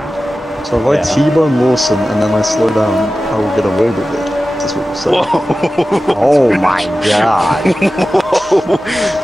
So if I Yeah. T-bone Lawson and then I slow down, I will get away with it. That's what oh you're saying. Whoa! Oh my god.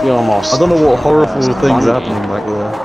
You almost. I don't know what horrible That's things funny. are happening back there.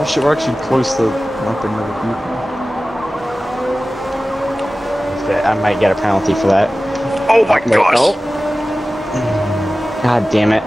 Oh shit, we're actually close to mapping other people. I might get a penalty for that. Oh my Wait, gosh! oh. God damn it.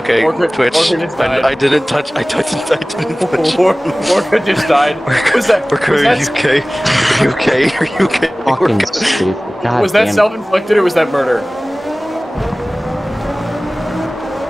Okay, Orca- Twitch. Orca just died. I, I didn't touch. I touched. I didn't touch. Or- Orca just died. Was that Orca, was are that, you okay? Are you okay? Are you okay? Fucking stupid. God was that self-inflicted or was that murder?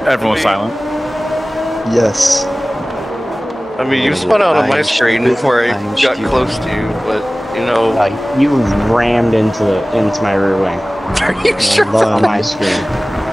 Everyone was silent. Yes. I mean, you spun out on my screen stupid. where I I am got stupid. close to you, but you know. Like, you rammed into the into my rear wing Are you sure? on my screen.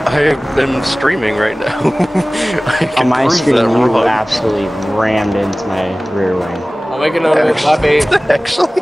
I am streaming right now. I can On my screen, you wrong. absolutely rammed into my rear wing. I'm make a note of it. Lap eight. Actually.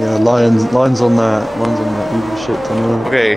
Yeah, lions, lions on that, lions on that evil shit. Anyway. Okay.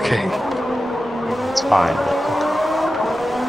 Okay. It's fine.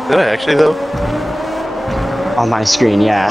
Did I actually though? On my screen, yeah.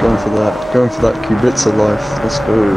Going for that, going for that Kubica life. Let's go.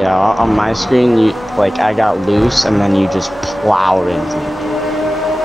Yeah, on on my screen, you like I got loose and then you just plowed into me.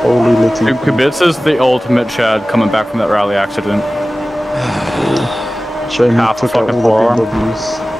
Holy little. Dude, Kubica's the ultimate Chad coming back from that rally accident. Shame he half a took out fucking all forearm. the BWs.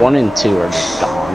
One and two are just gone.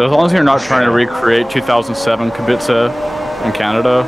As long as you're not trying to recreate 2007 Kubica in Canada.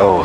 Oh,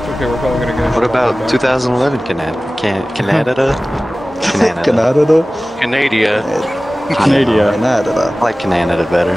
It's okay, we're probably gonna get. what about 2011 Canada? Can Canada? Canada. Canada. Canada. Canada. Canada. I like Canada better.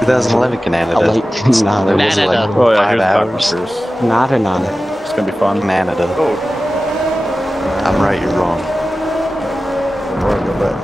2011 Canada. I like It was like Oh yeah, five here's hours. backbumpers. Not an It's gonna be fun. Canada. Oh, I'm right, you're wrong. Right, go back.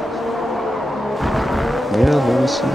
Yeah, Lawson.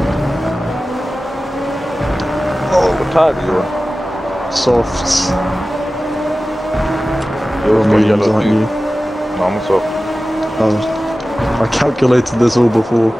Oh, what time is it? Softs. You're Or mediums, aren't you? No, I'm so. Oh, I calculated this all before.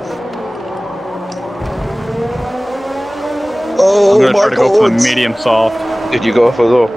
Oh I'm Oh gonna my try to go for the medium soft. Did you go for though?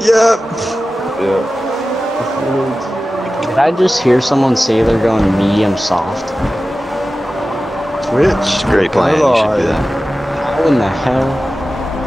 Yep. Yeah. Did I just hear someone say they're going medium soft? Twitch. Great plan. You should do that. How in the hell?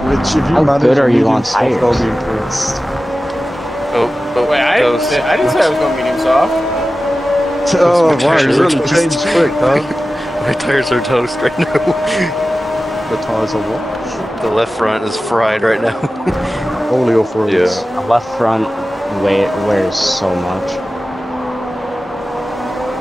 Twitch, if you How manage good are you medium on soft, I'll tires? be impressed. Oh, oh, wait, I didn't, toast. say, I didn't say I was going medium soft. Oh, my wow, tires are really toast. changed quick, huh? My tires are toast right now. the tires are what? the left front is fried right now. Holy off roads. Yeah. The left front weigh, wears so much.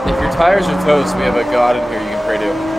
If your tires are toast, we have a god in here you can pray to.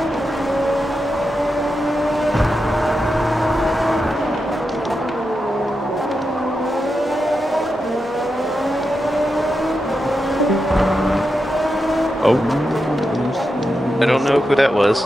Oh, I don't know who that was.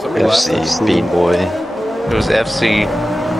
Somebody laughed. FC Bean Boy. It was FC.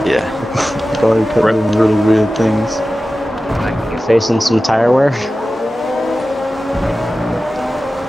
Yeah. Guy who kept doing really weird things. You're facing some tire wear?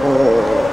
Oh.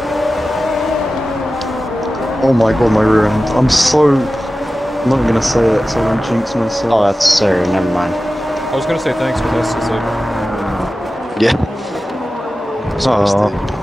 oh my god, my rear end. I'm so. I'm not gonna say it, so I don't jinx myself. Oh, that's sir. Never mind. I was gonna say thanks, for this. just like. Yeah. Aw.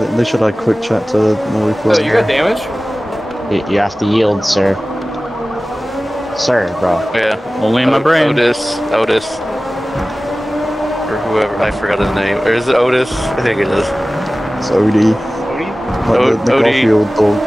They- They should have quick chat to Mori Oh, you got damage? You, you have to yield, sir. Sir, bro. Yeah. only in my O- brain. Otis. Otis. Or whoever. I forgot his name. Or is it Otis? I think it is. It's Odie. Like O- the, the Odie. Garfield dog.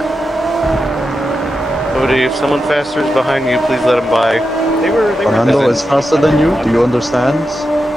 Odie, if someone faster is behind you, please let him by. They were. They were. Fernando As in- is faster than you. Do you understand?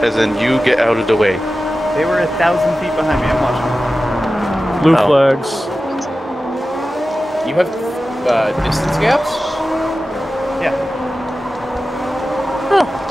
As in, you get out of the way. They were a thousand feet behind me. I'm watching. Blue Oh. flags. You have uh, distance gaps? Yeah.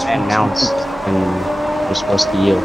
announced and we're supposed to yield.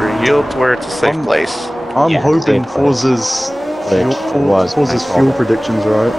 Or yield to where it's a safe Um, place. I'm Yeah, hoping same place. Forza's fuel, was Forza's fuel fault. predictions right.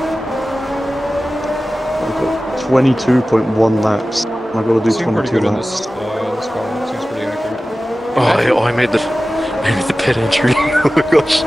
I've got 22.1 laps. I've got to do 22 good in laps. this, uh, this car. Seems pretty accurate. Oh, I, oh, I made the, I made the pit entry. oh my gosh.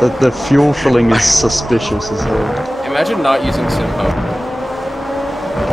The, the fuel filling is suspicious as hell. Imagine not using Simpo.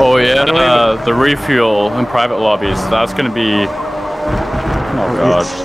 Oh yeah, don't uh, the refuel in private lobbies. That's gonna be. Oh god. It's-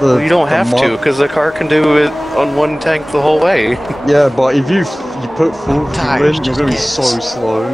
the- Well, you don't have mod- to, because the car can do it on one tank the whole way. Yeah, but if you you put full fuel in, you're gonna be so slow.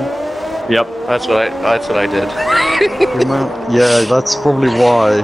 Yep. That's what I. That's what I did. Yeah, that's probably why.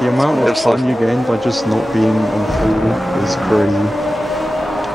The amount of It's like- time you gain by just not being on full is crazy.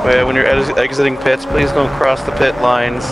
Wait, when you're ex- exiting pits, please don't cross the pit lines.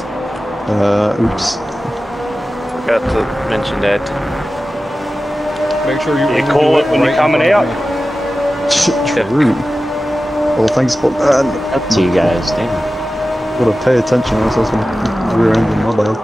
Uh, oops. Forgot to mention that. Make sure you, You call it when you're coming out. me. True. Well, thanks, but man, Up to you guys, damn. gotta pay attention, else I was gonna rear end in my bad.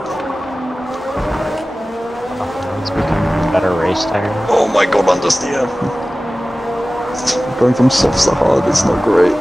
It's becoming a better race tire. Oh my god, understeer. Going from soft to hard is not great.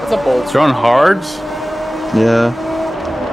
That's a bold. Throwing hards, Yeah.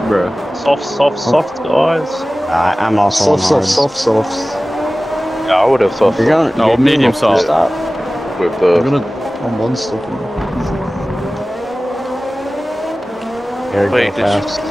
bruh. Soft, soft, oh. soft, guys. I, I'm also Soft, on soft, soft, soft. Yeah, I would have thought You're going. No, you're medium going soft. Stop. with I'm the. gonna. I'm one stopping. Here, Wait, did fast. You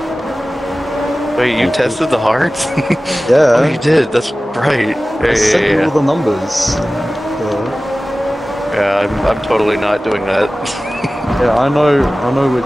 Thank you. tested the hearts? Yeah. oh, you did. That's right. Yeah, I yeah, sent you yeah, all the numbers. Uh, Yeah, I'm, I'm totally not doing that. yeah, I know. I know which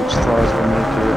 which tires will make it.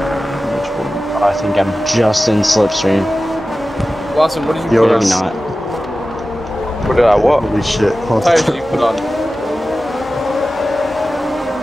Which one. I think I'm just in slipstream. Lawson, what did you You're put on? Not. What did I what? Holy shit! What tires did you put on?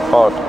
Hard.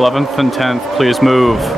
11th and 10th, please move. Oh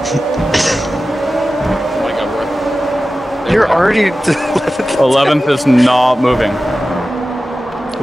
my god, we're. there You're we already 11th is not moving.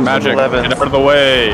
Magic, 11th? get out of the way.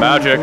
Magic.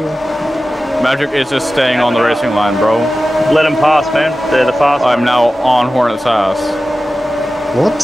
Magic is just staying on the racing line, bro. Let him pass, man. They're the fast. I'm now on Hornet's ass. What?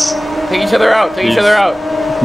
Take each other out. Take each other out.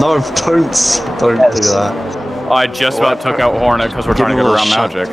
No, don't don't do that. I just about took out Hornet because we're Give trying to get around little Magic.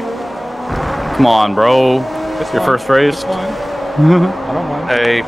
Come on, bro. It's Your fine. first race? It's fine. Mm-hmm. I don't mind. Hey,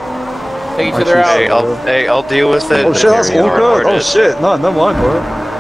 Take each other Actually, hey. I'll, hey, I'll deal with it. Oh shit, that's here you awkward. Oh shit, no, never mind, bro.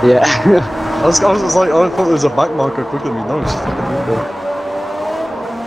Yeah. I was, I was just like, I thought there was a back marker quicker than me. No, it's fucking awkward.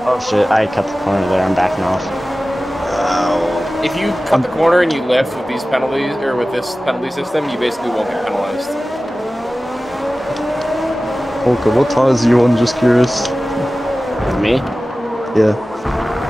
oh shit! I cut the corner there. I'm backing off. If you cut the corner and you lift with these penalties or with this penalty system, you basically won't get penalized. Okay, what tires are you on? Just curious. Me? Yeah.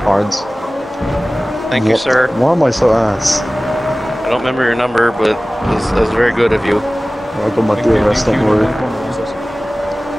Cards. Thank you, sir. Why am I so ass? I don't remember your number, but it was, very good of you. I got my Thank DRS, don't worry. one corner, what's this?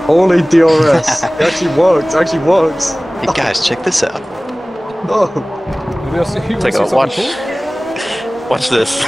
Holy DRS! it actually works, it actually works! Hey guys, check this out. No! Anybody else see- you wanna Take a something watch. cool? Watch this.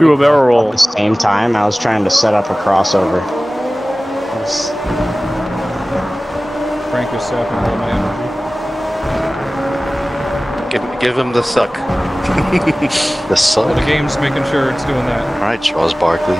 Do a barrel roll. At the same time, I was trying to set up a crossover. Frank is sapping all my energy. Give, give him the suck. The Well, suck. the game's making sure it's doing that. All right, Charles Barkley.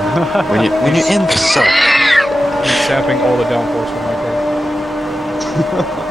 When you when you're in the suck, He's sapping all the downforce with my car.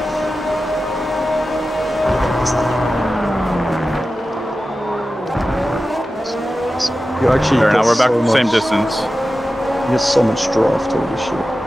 You actually There, now we're back so to the same distance. You get so much draft, holy shit.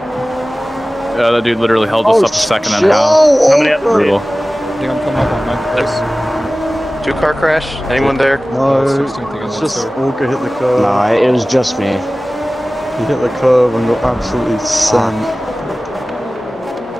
Yeah, that dude literally held us oh, up a second and a shit. half. Oh, How many up? Brutal. I think I'm coming up on ninth place. Two car crash? Anyone there? No, it's just go. Walker hit the curve. No, it was just me. He hit the curve and got absolutely sent.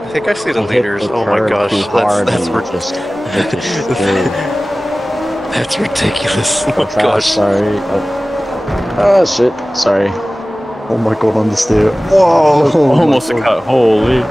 I think I see the I leaders. the Oh my gosh, that's hard that's and just hit the screen. that's ridiculous. Oh Go my gosh. Sorry. Oh. Oh shit. Sorry. Oh my god, understeer. Whoa! Oh my Almost a cut. Holy.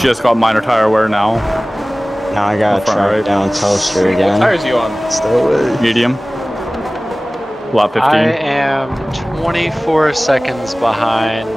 just got minor tire wear now. Now I gotta Front track right. down Toaster What again. tires you on? Stay away. Medium. Lap 15. I am 24 seconds behind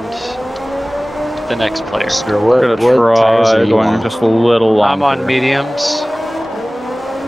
the next player. Toaster, what, Gonna what tires are try going on? just a little longer. I'm on mediums.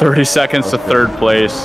30 seconds to third place.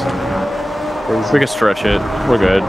We can stretch it. We're good.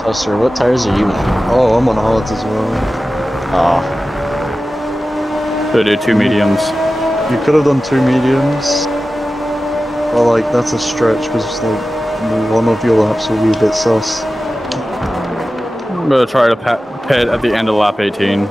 Toaster, what tires are you on? Oh, I'm on hards as well. Ah. So do two mediums. You could have done two mediums. But like, that's a stretch because like, one of your laps will be a bit sus. I'm gonna try to pa- pit at the end of lap 18.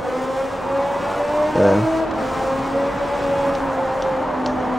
Yeah.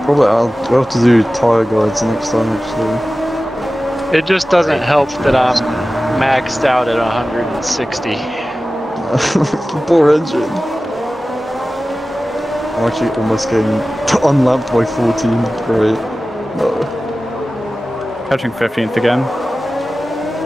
Probably I'll we'll have to do tire guides next time actually. It just doesn't help that I'm maxed out at 160. Poor engine. I'm actually almost getting unlapped by 14. Great. No. Catching 15th again.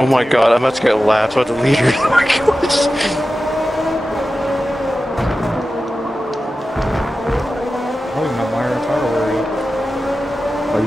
Oh my god, I'm about to get lapped by the leader. Oh my gosh.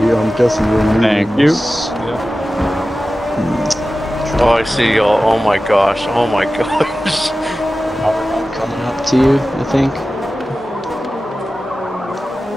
You, I'm guessing you're Thank you. mediums. Yeah. Oh, I see y'all. Oh my gosh. Oh my gosh. coming up to you, I think.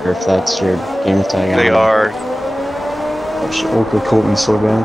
Or if that's your game tag. They are. Oh shit, Orca caught me so bad.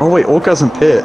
Oh wait, Orca's in pit.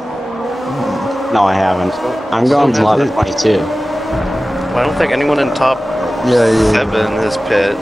No, I haven't. I'm So going to that's lap 22. Well, I don't think anyone in top Yeah, yeah. seven is pit.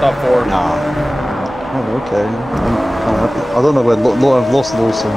Top four. No. Oh, okay. I'm, I'm happy. I don't know where Lo- Lo- I've lost Lawson.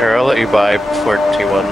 Here, I'll let you buy before T1.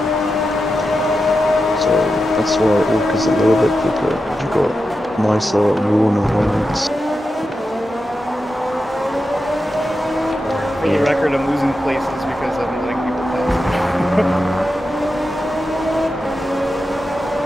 So that's why Orca's a little bit quicker. You've got nicer Warner hards. For the record, I'm losing places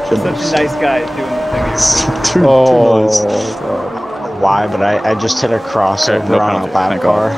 Such a nice guy doing the thing. too, Oh. too nice. Why? But I, I just hit a crossover no on a penalty, lap thank car.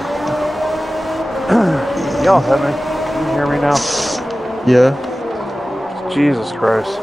Y'all have me. Can you hear me now? Yeah. Jesus Christ.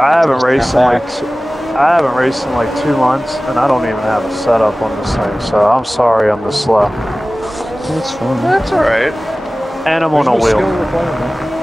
I haven't raced in like two, I haven't raced in like two months, and I don't even have a setup on this thing. So I'm sorry I'm this slow. That's fine. That's alright. And I'm on a wheel.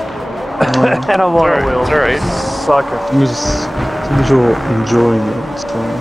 and I'm on a wheel. it's alright. Sucker. It was, it was you're enjoying it. It's fine.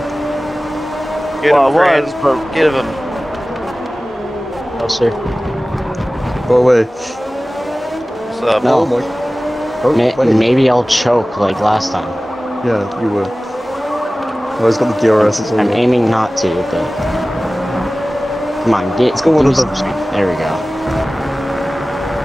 Get Well, him, I was, but Get him. Closer. By the way, What's up? No. oh. Oh, May, wait. maybe I'll choke like last time. Yeah, you were. I always got the DRS as well. I'm aiming not to, but. Come on, get. Let's go one do of the- There we go.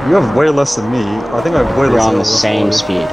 You have way less than me. I think I have way We're less on than the you. same speed.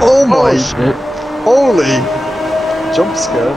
Oh my! shit. Holy! Jump scare.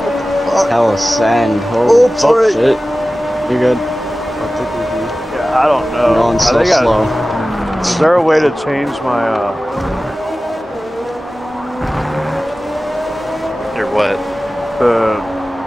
Fuck. Hell send. Oh, Oh, sorry. shit. You're good. I think we do. yeah, I don't I'm know. going I so think I- slow. is there a way to change my uh You're what? the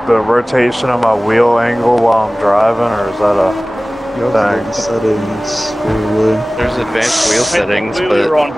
the rotation of my wheel angle while I'm driving, or is that a You have to go in settings, probably. There's advanced wheel settings, Wheel but on.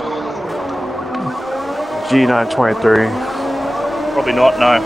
G923? Probably not, no.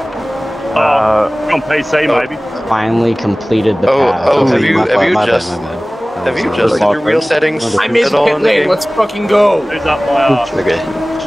Uh, Uh, on PC, Oh. maybe. Finally completed the Oh, path. oh, have you my have bad, you my just my bad. Have you adjusted like- your wheel settings I'm in at pit lane. game? Let's fucking go. Who's up my ass? Okay.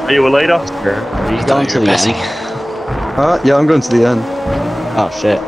Are you a leader? Are you going to the passing. end? Uh, yeah, I'm going to the end. Oh shit.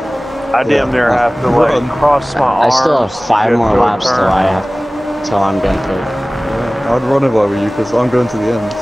I damn near have to like Run. cross my I arms. still have five more laps till turn. I have till I'm done for. Yeah, I'd run if I were you because I'm going to the ends.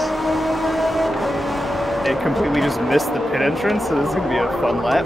It completely just missed the pit entrance, so this is gonna be a fun lap.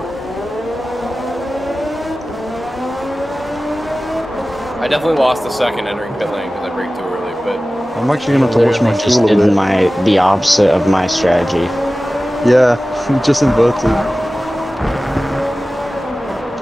I definitely lost the second entering pit lane because I braked too early, but I'm actually going to have to watch my Literally just fuel a did bit. my the opposite of my strategy. Yeah, just inverted.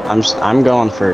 I'm s- I'm going for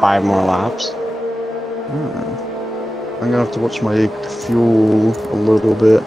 five more laps. Hmm. I'm gonna have to watch my fuel a little bit.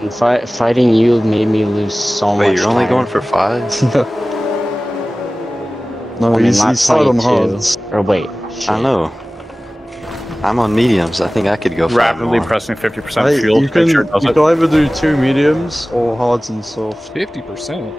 And fi- fighting you made me lose so Wait, much. you're only time. going for five? no, I mean, he's, lap he's hard on 22. hards. Or wait, I know. I'm on mediums. I think I could go five Rapidly more. pressing 50% Hey, fuel you to can, make you can it. either do two mediums or hards and soft. 50%.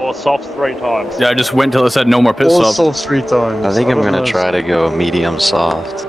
Or soft three times. Yeah, I just went till it said no more pit Or stops. soft three times. I think I'm gonna know. try to go medium soft.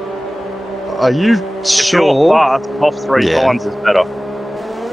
Are you If you're sure? fast, soft three Yeah. times is better.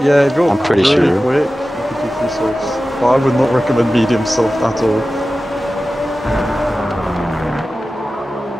Yeah, if you're I'm pretty really sure. quick, you could do three softs. But I would not recommend medium soft at all.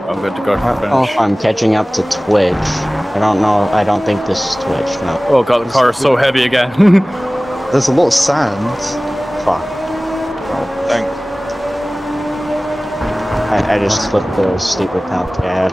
I'm good to go I for don't know finish. if I'm catching up to Twitch. I don't know. I don't think this is Twitch. No. Oh god, the car is so heavy again. There's a lot of sand. Fuck. I, I just clipped the stupid penalty I had.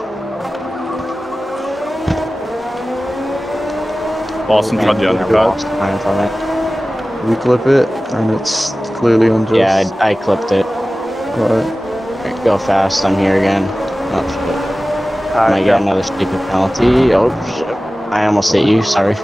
Boston tried the I undercut. lost time from it. We clip it, and it's clearly unjust. Yeah, I, I clipped it. Right. Go fast. I'm here again. Oh shit. I Uh, might another stupid penalty. Oh shit. I almost hit you. Sorry.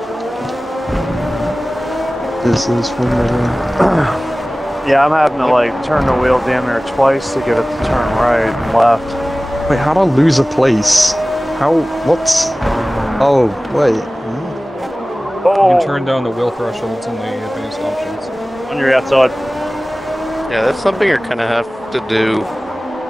This is Formula Yeah, I'm having to like turn the wheel damn near twice to get it to turn right and left. Wait, how'd I lose a place? How? What's? Oh, wait. hmm. You Oh, can turn down the wheel thresholds in the advanced options. on your outside. Yeah, that's something you're gonna have to do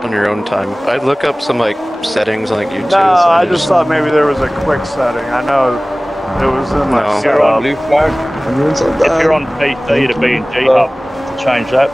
on your own time. I'd look up some like settings on like YouTube. No, I just thought maybe there was a quick setting. I know it was in my No. If you're on blue flag, if you're that. on PC to B and G hub to change that.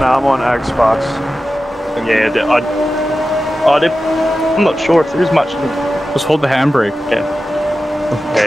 No, I'm on Xbox. Yeah, the- I, I did, I'm not sure if there is much. Just hold the handbrake. Yeah,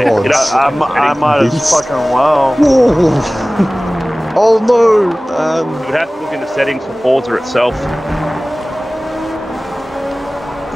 God. you know, I, mi- I might as Beast. fucking well. Whoa. oh no, man. you would have to look into settings for Forza itself.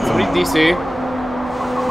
Somebody DC.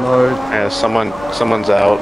No. Yeah, someone someone's out.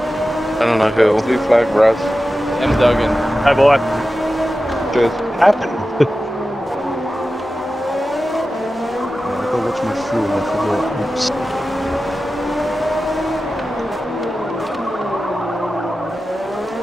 I don't know who. Blue flag, Russ. M. Duggan. Hey boy, I gotta watch my fuel, I forgot. Oops.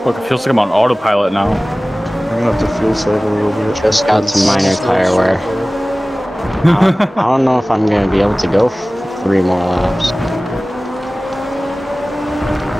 Look, it feels like I'm on autopilot now. I'm gonna have to fuel save a little bit. Just got some minor tire wear. I don't- I don't know if I'm gonna be able to go f- three more laps.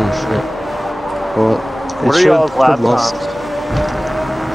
Oh shit. Well, What it are y'all's should lap last times?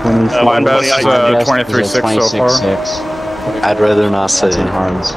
24 Uh, Mine best is My uh, 23 is a 6 so far. 26.6. I'd rather not say. That's in hards.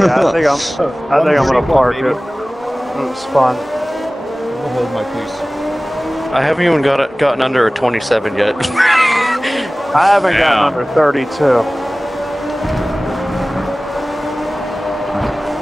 Yeah, I think I'm. I think I'm gonna park it. It's fun. I'll hold my peace. I haven't even got it, gotten under a 27 yet. I haven't Yeah. gotten under 32.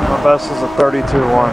My best is a 32-1.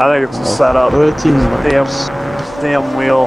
I think it's a setup. 13 Damn, laps. damn wheel.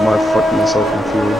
I might fuck myself in fuel.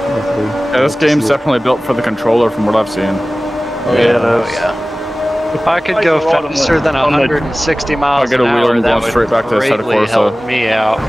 Yeah, this game's definitely built for the controller from what I've seen. Oh, yeah, it is. yeah. If I could Like go a lot on the- faster than on the- 160 miles I get a an wheel hour, and that going straight back to Assetto greatly Corsa. help me out.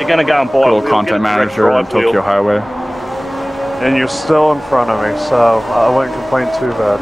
you're gonna go and buy a Little content get a direct manager on drive wheel. Tokyo Highway. And you're still in front of me, so I wouldn't complain too bad.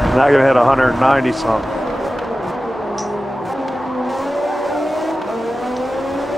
I'm not gonna hit 190 something.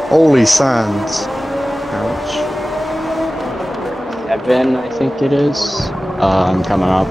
Holy sands. Ouch. Evan, I think it is. Uh, I'm coming up.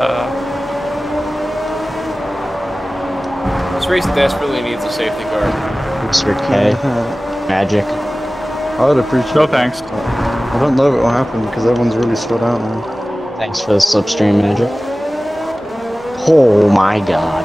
Uh, This race desperately needs a safety car. Mr. K. Magic. I would appreciate No it. thanks. I don't know what will happen because everyone's really spread out now. Thanks for the slipstream, Magic. Oh my god.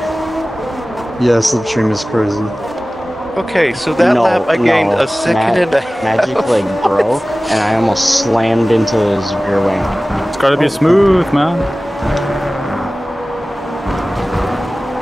Yeah, slipstream is crazy. Okay, so that No, lap I gained no. a second Ma- and a half. Magic like broke, and I almost slammed into his rear wing. It's gotta be oh. smooth, man.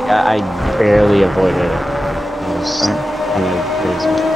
I, I barely avoided it. It was kind of crazy.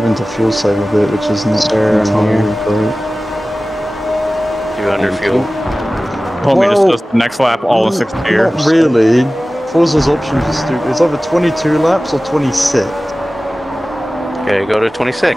I'm having to fuel save a bit, which is not there I'm entirely here. great. You under fuel. Told me Well, just does the next lap all the six Not gears. really. Forza's options are stupid. It's either 22 laps or 26. Okay, go to 26.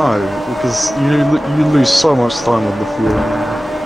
No, because you you lose so much time with the fuel.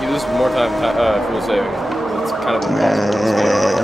You lose more time uh, fuel saving. It's kind of impossible.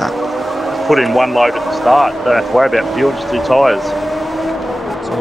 Nah. put in one load at the start. Don't have to worry about fuel, just do tyres.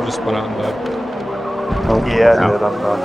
So just spin out and die. Oh, Yeah, dude, I'm done.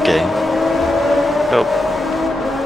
Okay. Nope.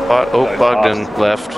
Bog- oh, Bogdan left.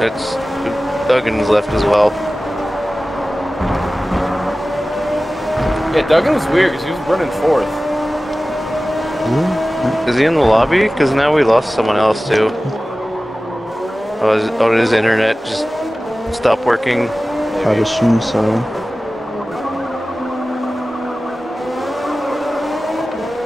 That's Duggan's left as well. Yeah, Duggan was weird because he was running fourth. Hmm? Is he in the lobby? Because now we lost someone else too. Oh, is, oh, his internet just stopped working. I'd assume so.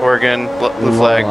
Organ, bl- blue flag.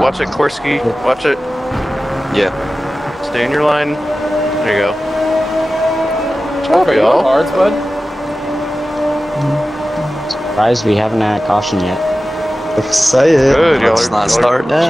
Watch it, Korski. Watch it. Yeah. Stay in your line. There you go. Job, Good y'all. Cards, bud. Surprised we haven't had caution yet. Say it. Good, y'all. Let's not start now.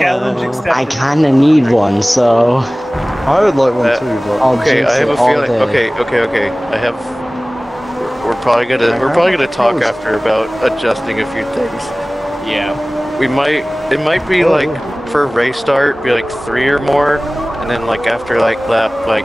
I kind of need one, so I would like one Uh, too, but I'll Okay, I have a feeling. day. Okay, okay, okay. I have. We're, we're probably gonna we're probably gonna talk after about adjusting a few things. Yeah. We might. It might be like for race start, be like three or more, and then like after like lap like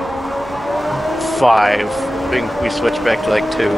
five, we, we switch back to like two.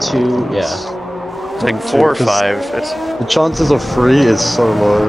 two, yeah. It's like four or five. It's the chances of free is so low.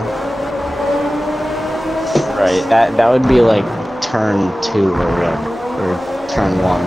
Right, that that would be like turn two or whatever, or turn one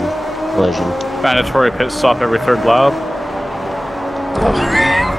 collision. Mandatory pit stop every third lap.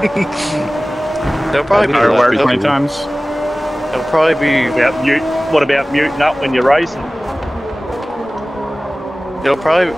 they'll probably be. Tire wear they'll, 20 times. they'll probably be. About mute. What about muting up when you're racing? It'll probably.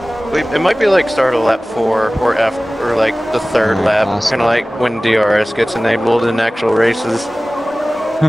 It might be like start of lap four or after, or like the third Alright, lap, awesome. kind of like when DRS gets enabled in actual races.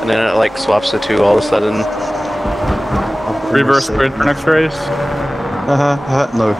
and then it like swaps to two all of a sudden. Reverse grid for next race. Uh huh. No.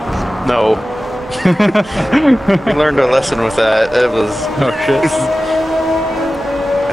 No. we learned our lesson with that. It was. Oh shit.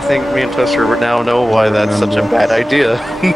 I think me and Toaster now know why that's such a bad idea. Yeah,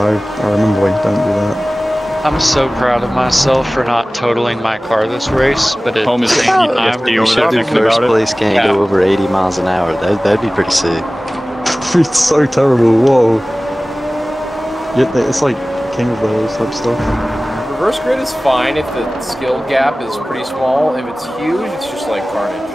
I, I remember why you don't do that. I'm so proud of myself for not totaling my car this race, but at Home the is same eighty- time, fifty You over should do first about it. place can't Yeah. go over 80 miles an hour. That, that'd be pretty sick. it's so terrible. Whoa. Yeah, it's like King of the Hills type stuff. Reverse grid is fine if the skill gap is pretty small. If it's huge, it's just like carnage.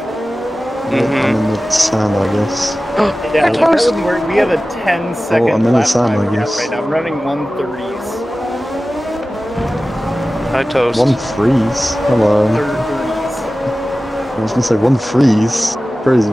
I'm in the sand, I guess. Yeah, that wouldn't work. We have a 10 second Oh, I'm in the lap sun, I guess. right now. I'm running 130s. Hi, Toast. One freeze. Hello. 30s. I was gonna say one freeze. Crazy.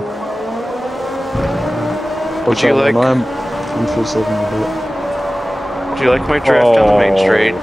Would you like? I'm, I'm full saving a Do you like my drift on the main Oh. straight?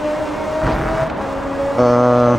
Uh,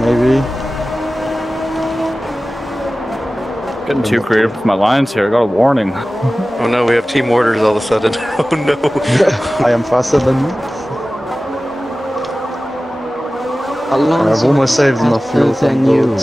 maybe. Getting too creative with my lines here. I got a warning. Oh no, we have team orders all of a sudden. Oh no. I am faster than you. I've almost saved enough fuel faster than than you. you.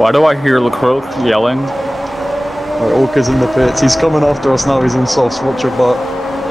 Why do I hear Leclerc yelling? Right, Orca's in the pits. He's coming after us now. He's in softs. Watch your butt.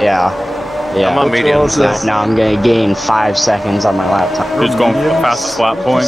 Yeah. Yeah. I'm on mediums. Now, now I'm gonna gain five seconds on my lap time. Who's going for the fastest lap point?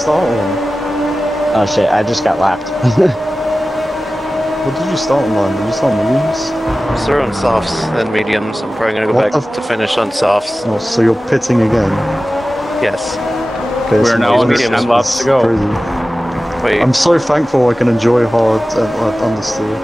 Oh shit, I just got lapped. What did you start on line? Did you start on mediums? Start on softs and mediums. I'm probably gonna go What back the to finish on softs. Oh, so you're pitting again? Yes. Okay, We're now under mediums 10 laps is to go. Crazy. Wait. I'm so thankful I can enjoy hard on uh, understeer.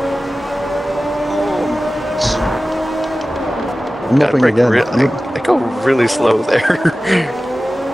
I'm Gotta upping break again. re- I'm- I, I go really slow there.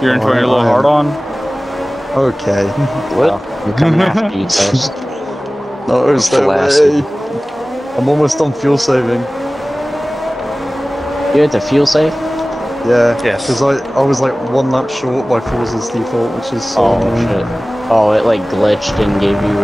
You're enjoying your little hard on? Okay. What? I'm coming after you, Toast. No, stay Flaccid. away. I'm almost done fuel saving. You had to fuel safe? Yeah. Yes. Because I, I was like one lap short by Forza's default, which is so Oh annoying. shit. Oh, it like glitched and gave you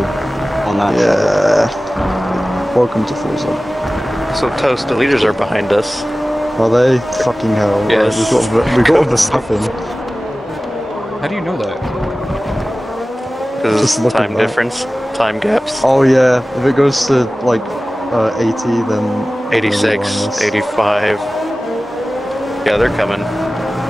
on that. Yeah. Welcome to Forza. so toast, the leaders are behind us. Are they? Fucking hell. Right, we've got, we've got Verstappen. How do you know that? Because Just look at time that. difference, time gaps. Oh yeah, if it goes to like uh, 80, then 86, 85. Yeah, they're coming.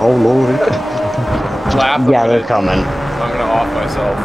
Oh lord. Laugh Yeah, they're coming. I'm gonna off myself.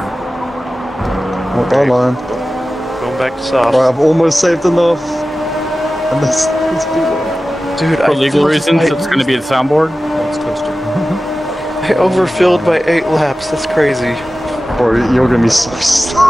Not that line. Going back to soft. Right, I've almost saved enough. And this, this people. Dude, For I legal reasons, my- it's going to be the soundboard. That's. I overfilled by eight laps. That's crazy. Bro, you're gonna be so slow.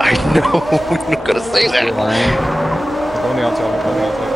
I know. I'm not gonna say that. Go on the outside. Go on the outside.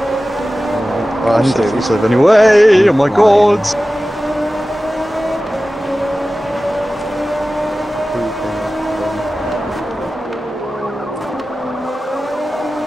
I need to full save anyway. Oh my god.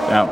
Yeah.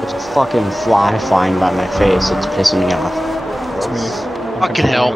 There's a fucking fly flying by my face. It's pissing me off. It's me. Fucking hell.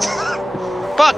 Fuck!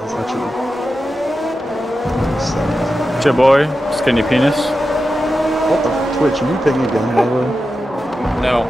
Your boy, skinny penis. What the Twitch? Are you picking again, by the way? No.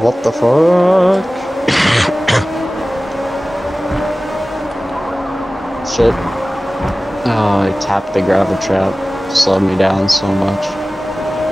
What the fuck? Shit. Oh, I tapped the gravel trap. Slowed me down so much.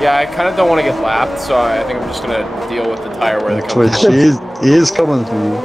Yeah, I kind of don't want to get lapped, so I think I'm just gonna deal with the tire where they come from. he is, he is coming for you.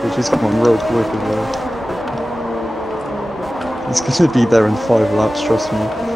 Twitch is coming real quick as well. He's gonna be there in five laps, trust me.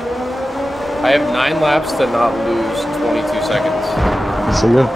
I have nine laps to not lose 22 seconds. So yeah.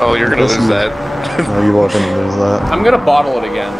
Oh, you're gonna Listen, lose that. No, you are gonna lose that. I'm gonna bottle it again.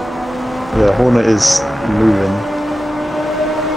Yeah, Hornet is moving.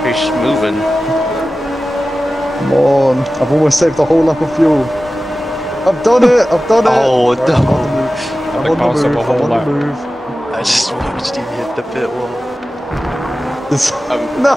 He's moving. Come on, I've almost saved the whole lap of fuel. I've done it! I've done it! Oh, Right, no. I'm on the move. I'm bounce up a on whole the lap. move. I just watched him hit the pit wall. This- Um, no!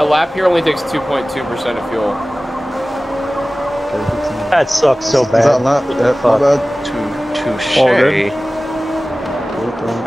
A lap here only takes 2.2% of fuel. That sucks so bad. Is that a bad. lap? Yeah, my bad. To touche. All good.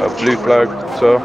A blue flag, so.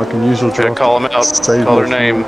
Like unusual Gotta call him out. Save Call my her name.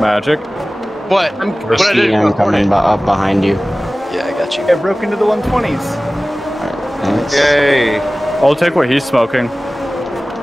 Magic. What? I'm, what I did? I'm coming bu- up behind you. Yeah, I got you. I broke into the 120s. Thanks. Yay. I'll take what he's smoking.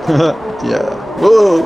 yeah. Whoa!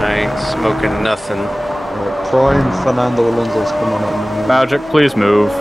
I ain't smoking nothing. Right, Prime Fernando Alonso's coming up. Magic, please move.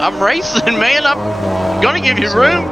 I'm racing, man. I'm oh, gonna give you room.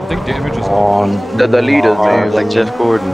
I think damage is oh, on. The, the leaders, man. Like Jeff Gordon.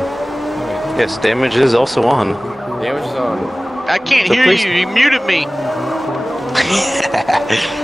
Yes, damage is also on. Damage is on. I can't So hear please- you. You muted me.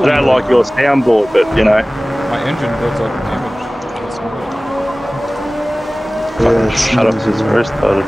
usually I don't like your soundboard, but you know. my engine builds up damage. That's Yeah, it's Shut up since first started.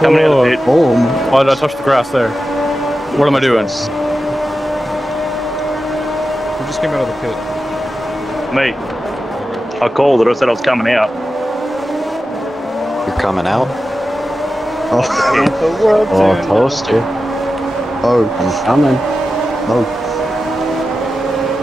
How many other pit? Boom. Why did I touch the grass there? What am I doing? it. We just came out of the pit. Me. I called it. I said I was coming out. You're coming out? Oh, The world's Oh, end. toaster. oh, I'm coming.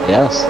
No. Yes.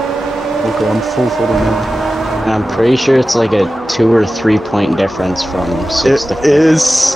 Okay, I'm full for the now. And I'm pretty sure it's like a two or three point difference from six It to is.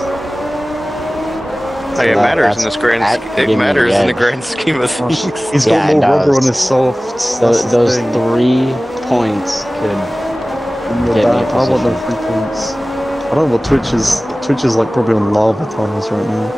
Hey, it matters in this grand. that sch- give It matters in the grand scheme of oh, things. He's Yeah, got it more rubber does. on his softs. Those, those three points could Yeah, get me a that- I want position. three points. I don't know what Twitch is. Twitch is like probably on lava tires right now.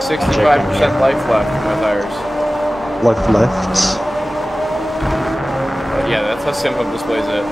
65% life left in my tires. Life left. But yeah, that's how Simhub displays it.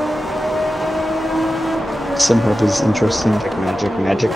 Simhub is interesting. magic, magic, magic.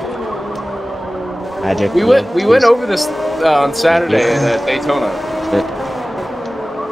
Magic. We went we went over this uh, on Saturday at Daytona.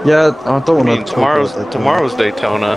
Yeah, I don't I want mean, to tomorrow's talk about Daytona. tomorrow's Daytona.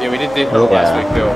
Yeah, we did Daytona Oh, last yeah. week too.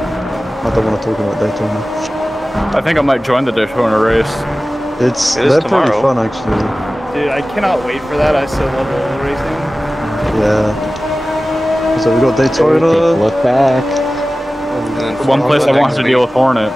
I don't want to talk about Daytona. I think I might join the Daytona race. It's It is they're pretty fun actually. Dude, I cannot wait for that. I still love oil racing. Yeah. So we got Take a Daytona. Look back. And then one place I won't next have to deal with Hornet.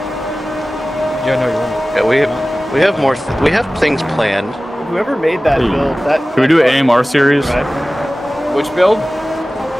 Yeah, no, you're right. Yeah, we we have more. Th- we have things planned. Whoever made that Hey. build, that. Can we do an AMR series? Right? Which build?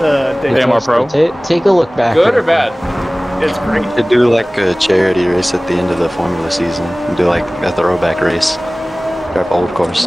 The AMR Pro. Ta- take a look back. Good or bad? It's great. To do like a charity race at the end of the Formula season. Do like a throwback race. Drive old course.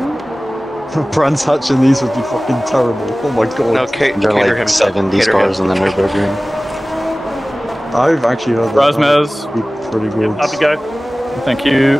Brands hatching these would be fucking terrible. Oh my god. No, Kate, Drive cater like him. 70s cater cars him. on the Nürburgring. I've actually heard that. Rasmez. That would be pretty good. Up you go. Thank you.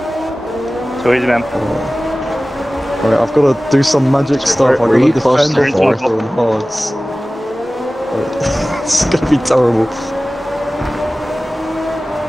Too easy, man. Uh, alright, I've got to do some magic stuff. were I've you got to defend the fourth? fourth on it's gonna be terrible.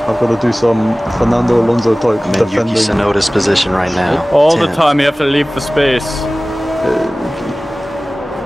I've got to do some Fernando Alonso type I'm in Yuki defending. Tsunoda's position right now. All the time you have to leave the space.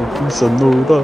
Yuki Tsunoda.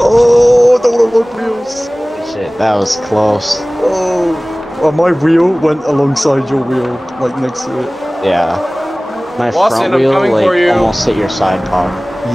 Oh, don't want wheels. Shit, that was close. Oh, well, my wheel went alongside your wheel, like next to it. Yeah. My Watson, front wheel like almost hit your side pod.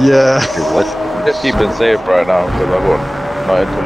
Yeah. What? Just keeping safe right now because I got not into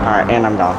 Alright, and I'm gone.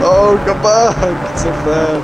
No, come back. It's not fair.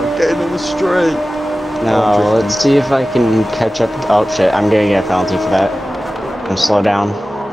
We're getting in the straight. Now, drifting. let's see if I can catch up. Oh shit, I'm gonna get a penalty for that. I'm slow down.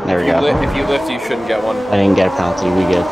There we If go. li- if you lift, you shouldn't get one. I didn't get a penalty, we good.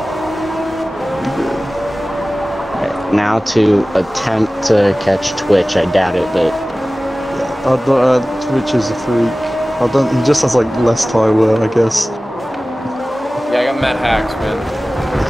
Alright, now to attempt to catch Twitch, I doubt it, but I don't, uh, Twitch is a freak. I don't. He just has like less tire wear, I guess. Yeah, I got mad hacks, man.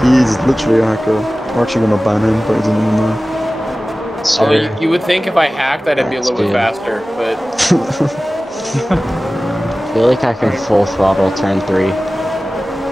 He's literally a hacker. We're actually gonna ban him, but he doesn't even know. So Although you, you would think if I hacked that I'd be a little bit faster, but I feel like I can full throttle turn three.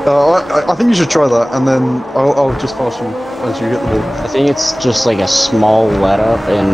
Uh, I, I- I think you should try that, and then I'll, I'll just pass you as you hit the ball. I think it's just like a small let up in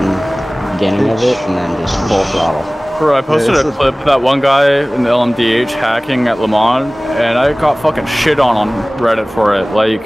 beginning of it, and then just full throttle. Bro, I posted it's a a- clip of that one guy in the LMDH hacking at Le Mans, and I got fucking shit on on Reddit for it. Like,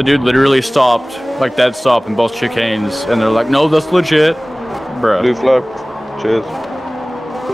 the dude literally stopped, like dead stop in both chicanes, and they're like, "No, that's legit, bro." Blue flag. Cheers.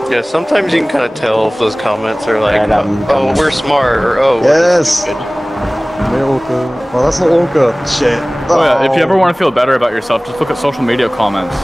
Yeah, sometimes you can kind of tell if those comments are like, Right, I'm oh, coming. we're smart, or oh, we're Yes. stupid. Hey, Orca. Oh, that's not Orca. Shit. Oh yeah, if you ever oh. want to feel better about yourself, just look at social media comments.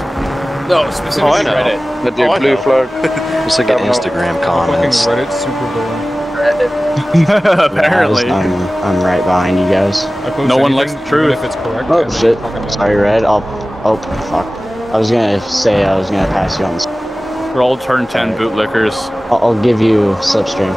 no, specifically Oh, I know. Reddit. Let your Oh, I blue know. flag. Just look at Instagram Fucking comments. Reddit super villain. Apparently. Yeah, I was- I'm, I'm right behind you guys. No one anything, likes the truth. If it's correct. Oh and shit. Sorry, Red. I'll. Oh fuck. I was gonna say I was gonna pass you on. The, We're all turn 10 bootlickers. I'll, I'll give you slipstream.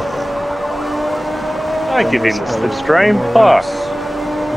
Don't give him the slipstream. Fuck.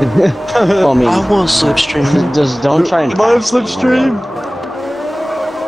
I mean, want slipstream. just don't try and. Can I have slipstream?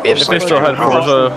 If they still had Forza,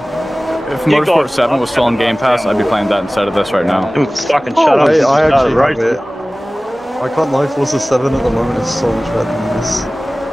if You Motorsport 7 was still on Game Pass, I'd be playing that instead of this right now. Dude, fucking shut up. Hey, I Uh, actually right. it. I can't lie, Forza 7 at the moment is so much better than this.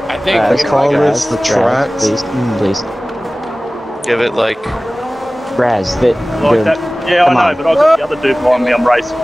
I think Razz, The you're car right. the Razz, tracks. please, mm. please. Give it like, Razz, that. Like dude, that. Yeah, Come I know, on. but I've got the other dude behind me. I'm racing.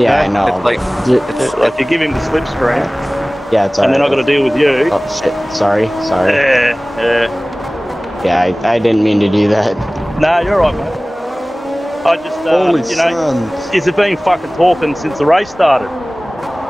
Yeah, I know. it's like, Dude, it's, Like, you give him the slipstream, yeah, it's and then I've got alright. to deal with you. Oh shit! Sorry, sorry. Yeah, yeah. Yeah, I, I didn't mean to do that. Nah, you're right, mate. I just, uh, Holy you know, sand. is it been fucking talking since the race started?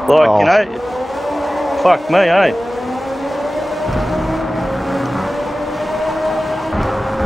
Like, Oh. you know, fuck me, eh?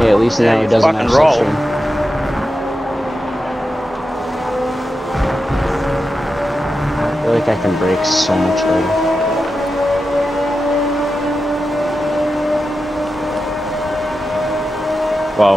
Yeah, at least Yeah, now you it doesn't fucking have roll. slipstream. I feel like I can break so much later. Wow.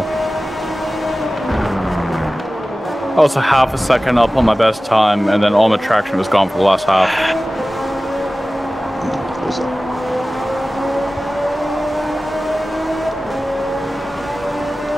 I was a half a second up on my best time, and then all my traction was gone for the last half. Close up.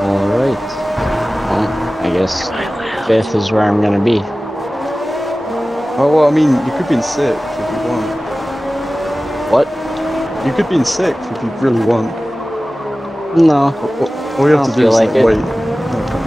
Alright. Well, I guess fifth is where I'm gonna be. Oh, well, I mean, you could be in sixth if you want. What? You could be in sixth if you really want. No, All, all you I have don't to do feel is like like, it. wait. No, no, come,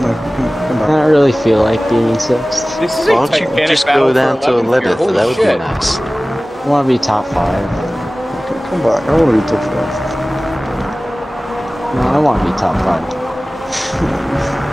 come I don't really feel like being in sixth. This is Why don't you just go down to 11th here. 11th? Holy That would shit. be nice. I want to be top five. Come, come back. I want to be top five. No, I want to be top five.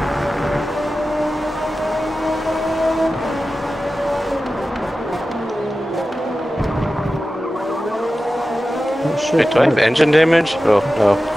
Oh, shit. wait, do I have engine damage? Oh, no.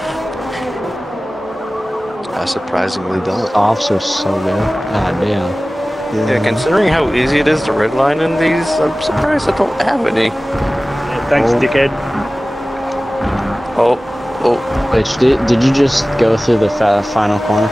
I surprisingly don't. Offs are so good. God ah, damn. Yeah, considering how easy it is to redline in these, I'm surprised I don't have any. Yeah, thanks, Oh. dickhead. Oh, oh, Which did did you just go through the fa- final corner?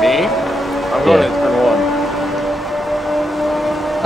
Me? I'm going Yeah. in turn one.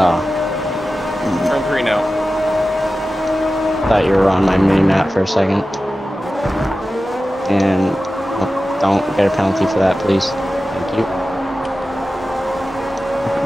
Oh, Turn three now. thought you were on my mini map for a second. And don't get a penalty for that, please. Thank you.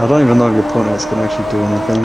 I don't even know if your point is can actually do anything.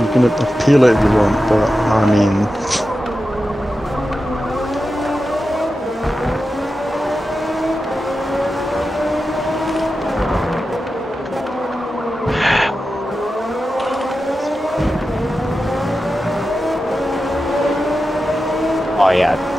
You can appeal it if you want, but I mean,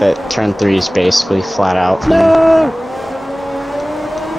Oh that turn three is basically flat out. No!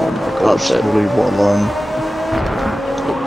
Oh my gosh, oh, really, what a line.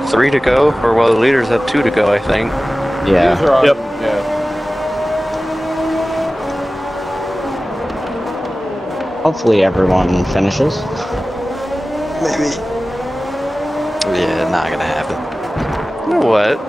Three to go, or well, the leaders have two to go, I think. Yeah. On, Yep. Yeah. Hopefully everyone finishes. Maybe. Yeah, not gonna happen. You know what?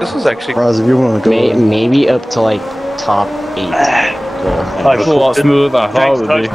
This was actually. Razz, if you want to go, May, maybe up to like top eight. will That was a lot smoother than I thought it would be.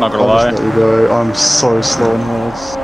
Not gonna lie. just let you go. I'm so slow in horse.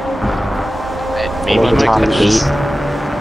Maybe Well, top like eight.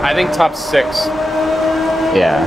I think top six. Yeah.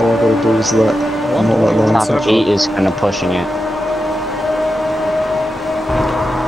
All I gotta do is let. I'm not that long. Top eight is kind of pushing it.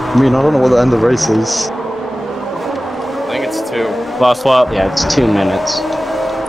I mean, I don't know what the end of race is. I think it's two. Last lap. Yeah, it's two minutes.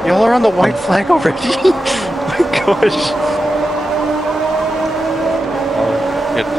Y'all are on the white flag already. My gosh. Yeah, To-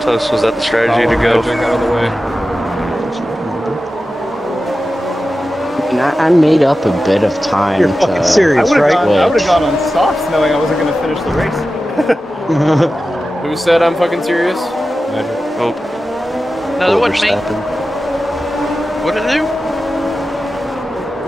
Toast, was that the strategy to go? Magic out of the way. I, I made up a bit of time You're to fucking serious, switch. right? I would have gone on softs knowing I wasn't gonna finish the race. Who said I'm fucking serious? Magic. Oh, No, that wasn't me. What did it do?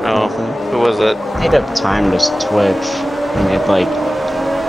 oh, who was it? I made up time to switch. I made like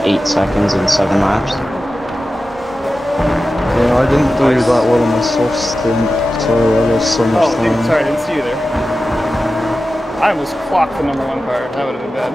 eight seconds in seven laps. Yeah, I didn't do that well on my soft stint, so I lost so much Oh, dude, time. sorry, I didn't see you there. I almost clocked the number one car. That would have been bad.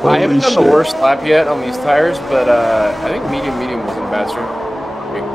I haven't Holy done the worst lap yet on these tires, but uh, I think medium medium was in faster.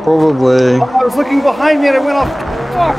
Probably. Oh, I was looking behind me and I went off. Fuck.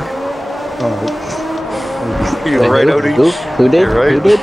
Oh. You're right, Odie. Who, who did? You're right. Who did?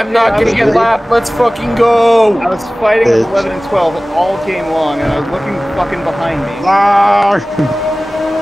I'm not gonna get lap. Let's fucking go. I was fighting with 11 and 12 all game long, and I was looking fucking behind me.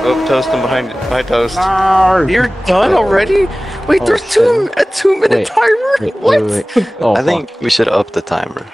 Oh, Toast, I'm behind you. Hi, Toast. You're done already? Wait, Oh, there's two a two minute Wait, timer. Wait, what? wait, wait. Oh, I think we should up the timer.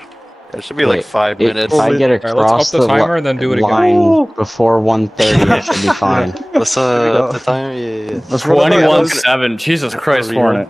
It should be like five If- minutes. If I get Alright, across let's up the li- timer and then do it again. line before 1:30, it should be fine. Let's uh, up the timer. Yeah, yeah. yeah. That's what I 21 7. Jesus Christ, Hornet.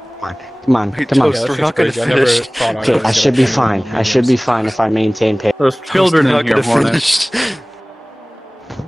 Come on, Wait, come on. We're not gonna crazy. I finish. I Okay, I should be fine. in I should be fine if I maintain pace. There's children We're in not here, gonna Hornet.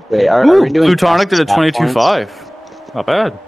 Wait, are, are Ooh, we doing Plutonic did a fastest lap 22 5. Not bad.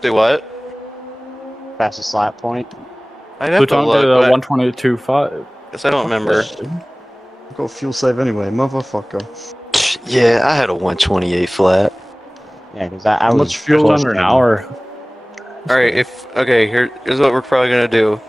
Do what? points? Fastest lap point. I'd have to Plutonic did a but I 122 5. guess I don't remember. I got fuel save anyway, motherfucker. Yeah, I had a 128 flat. Yeah, because I, I How was much fuel under an to- hour. All right, if okay, here, here's what we're probably gonna do.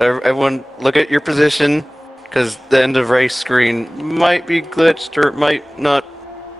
Everyone, look at your position, because the end of race screen might be glitched or it might not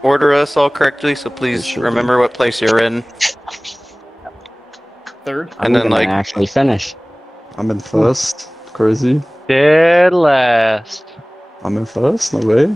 order us all correctly. So please should be. remember what place you're in. Third. I'm And then, like- actually finish. I'm in first. Crazy. Dead last. I'm in first. No way.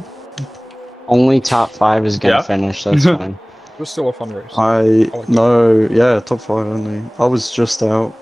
Only top five is gonna Yeah. finish. That's fine. It was still a fun race. I like it. no. Yeah, top five only. I was just out.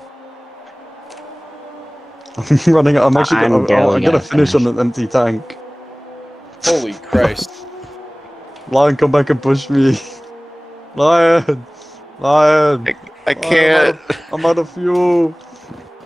I'm running. I'm actually. I'm gonna, I'm, I'm gonna gonna finish, finish. on an empty tank. Holy Christ. Lion, come back and push me. Lion. Lion. I can't. I'm out of fuel.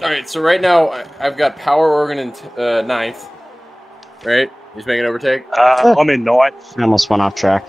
All right, so right now I- I've got Power Organ in t- uh, ninth. Right, he's making overtake. Uh, I'm in ninth. I almost went off track.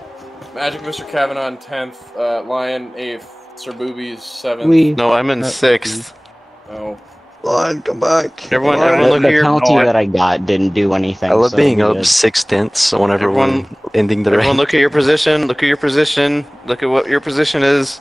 Magic Mr. Kavanaugh in tenth. Uh, Lion eighth. Sir Boobies seventh. We. No, I'm in sixth. Oh, Lion, come back. Everyone, Lion. everyone, look the at your. penalty no, that I got didn't do anything. I love so being up did. six tenths whenever Everyone- we're ending the race. Everyone, race. look at your position. Look at your position. Look at what your position is.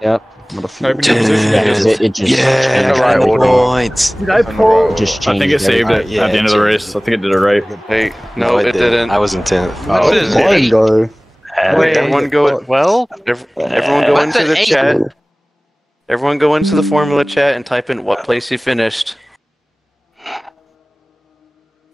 Yep. I'm out of fuel. Type in your position. Yeah, Yes. it, it just Yeah, changed right everything. points. Did I pull? Just I changed think it saved everything. it Yeah, at the end of the race. I think it did it right. Hey, no, it didn't. I was in tenth. What is Lion it? Wait, everyone go. Well, ev- Everyone go What's into the eight? chat. Everyone go into the formula chat and type in what place you finished.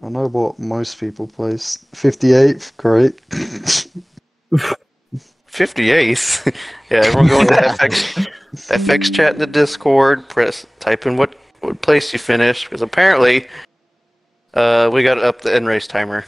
I know what most people place. 58th, great. 58th. yeah, everyone go into FX, FX chat in the Discord. Press type in what, what place you finished because apparently uh, we got up the end race timer.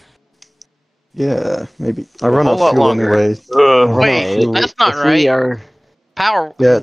Yeah, maybe. I run A out whole of lot fuel longer. anyway. Uh, I run out of Wait, fuel. that's not if right. are Power. Yeah,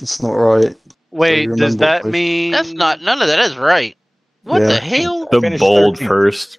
it's not right. Wait, you does that please. mean That's not. None of that is right. What Yeah. the hell? The Finished bold 13th. first.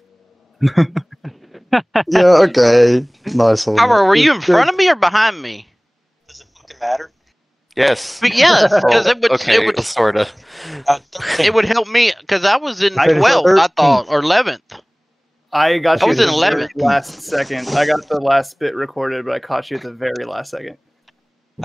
Yeah, okay. Nice one. Power, were you in Good- front of me or behind me? Does it fucking matter? Yes. But yes, because it would okay, it would sort of. it would help me because I was in I twelfth, I thought, or eleventh. I got I you was at in the last second. I got the last bit recorded, but I caught you at the very last second.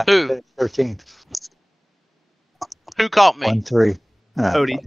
Who 13th. who caught me? One three. Ah, Odie.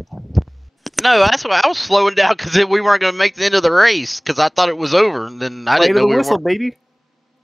No, that's why I was slowing down because we weren't going to make the end of the race because I thought it was over. And then I Play didn't to know the we whistle, were. baby.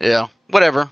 Yeah, whatever.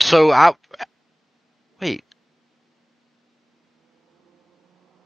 So I wait.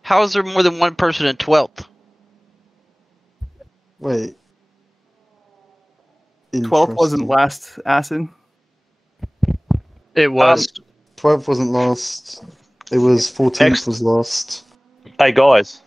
How is there more than one person in twelfth? Wait. 12th wasn't last acid. it was? 12th wasn't last. It was 14th Next. was last. Hey guys,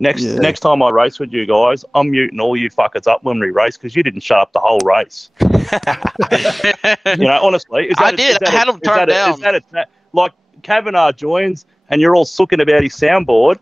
next Yeah. next time I race with you guys, I'm muting all you fuckers up when we race because you didn't shut up the whole race. You know, honestly, is I that a- did. is that I had a- 'em is turned that a- down. Is that a, like Kavanaugh joins and you're all sooking about his soundboard,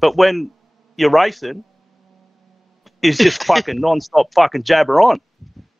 but when you're racing, he's just fucking non-stop fucking jabber on.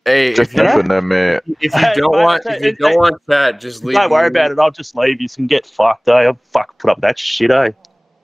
Hey, Just if you, keeping them man. if you don't want- if you don't want that, just leave. Don't worry about it. I'll just leave you and get fucked. Eh? I'll fuck put up that shit. Eh?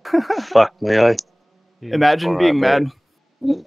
fuck me. Eh? Imagine being mad.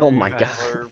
Oh my god. Tyler.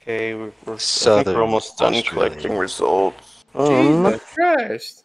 Okay, we're, we're, I think we're almost done Australia. collecting results. Um, Jesus Christ.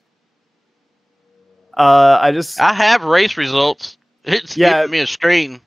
Uh, I just I have race results. It's Yeah. giving me a screen.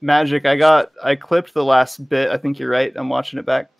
magic. I got. I clipped the last bit. I think you're right. I'm watching it back.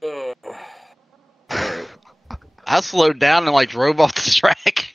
I slowed down and like drove off the track.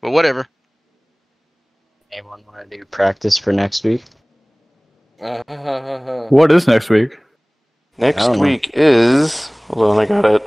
but whatever. Anyone want to do practice for next week? What is next week? Next I know. week is. Hold on, I got it.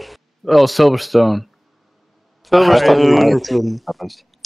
Oh, Silverstone. Silverstone.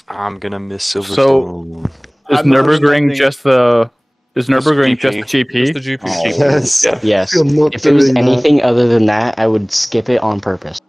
I'm gonna miss So- Silverstone. Is I'm Nurburgring just the? Is Nurburgring just GP. the GP? Just the GP. Oh. Yes. Yeah. Yes. If it was doing that. anything other than that, I would skip it on purpose.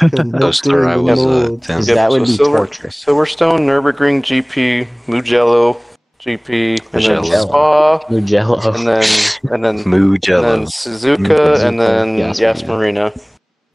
You're Those doing I was uh, Lord. 10. Yep. That would be Silver, torture. Silverstone, Nurburgring GP, Mugello GP, and then Mugello. Spa, Mugello. and then and then and then Suzuka, and then Yas Yas Marina. Marina.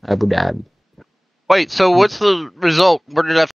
Abu Dhabi. Wait, so what's the result? Where did I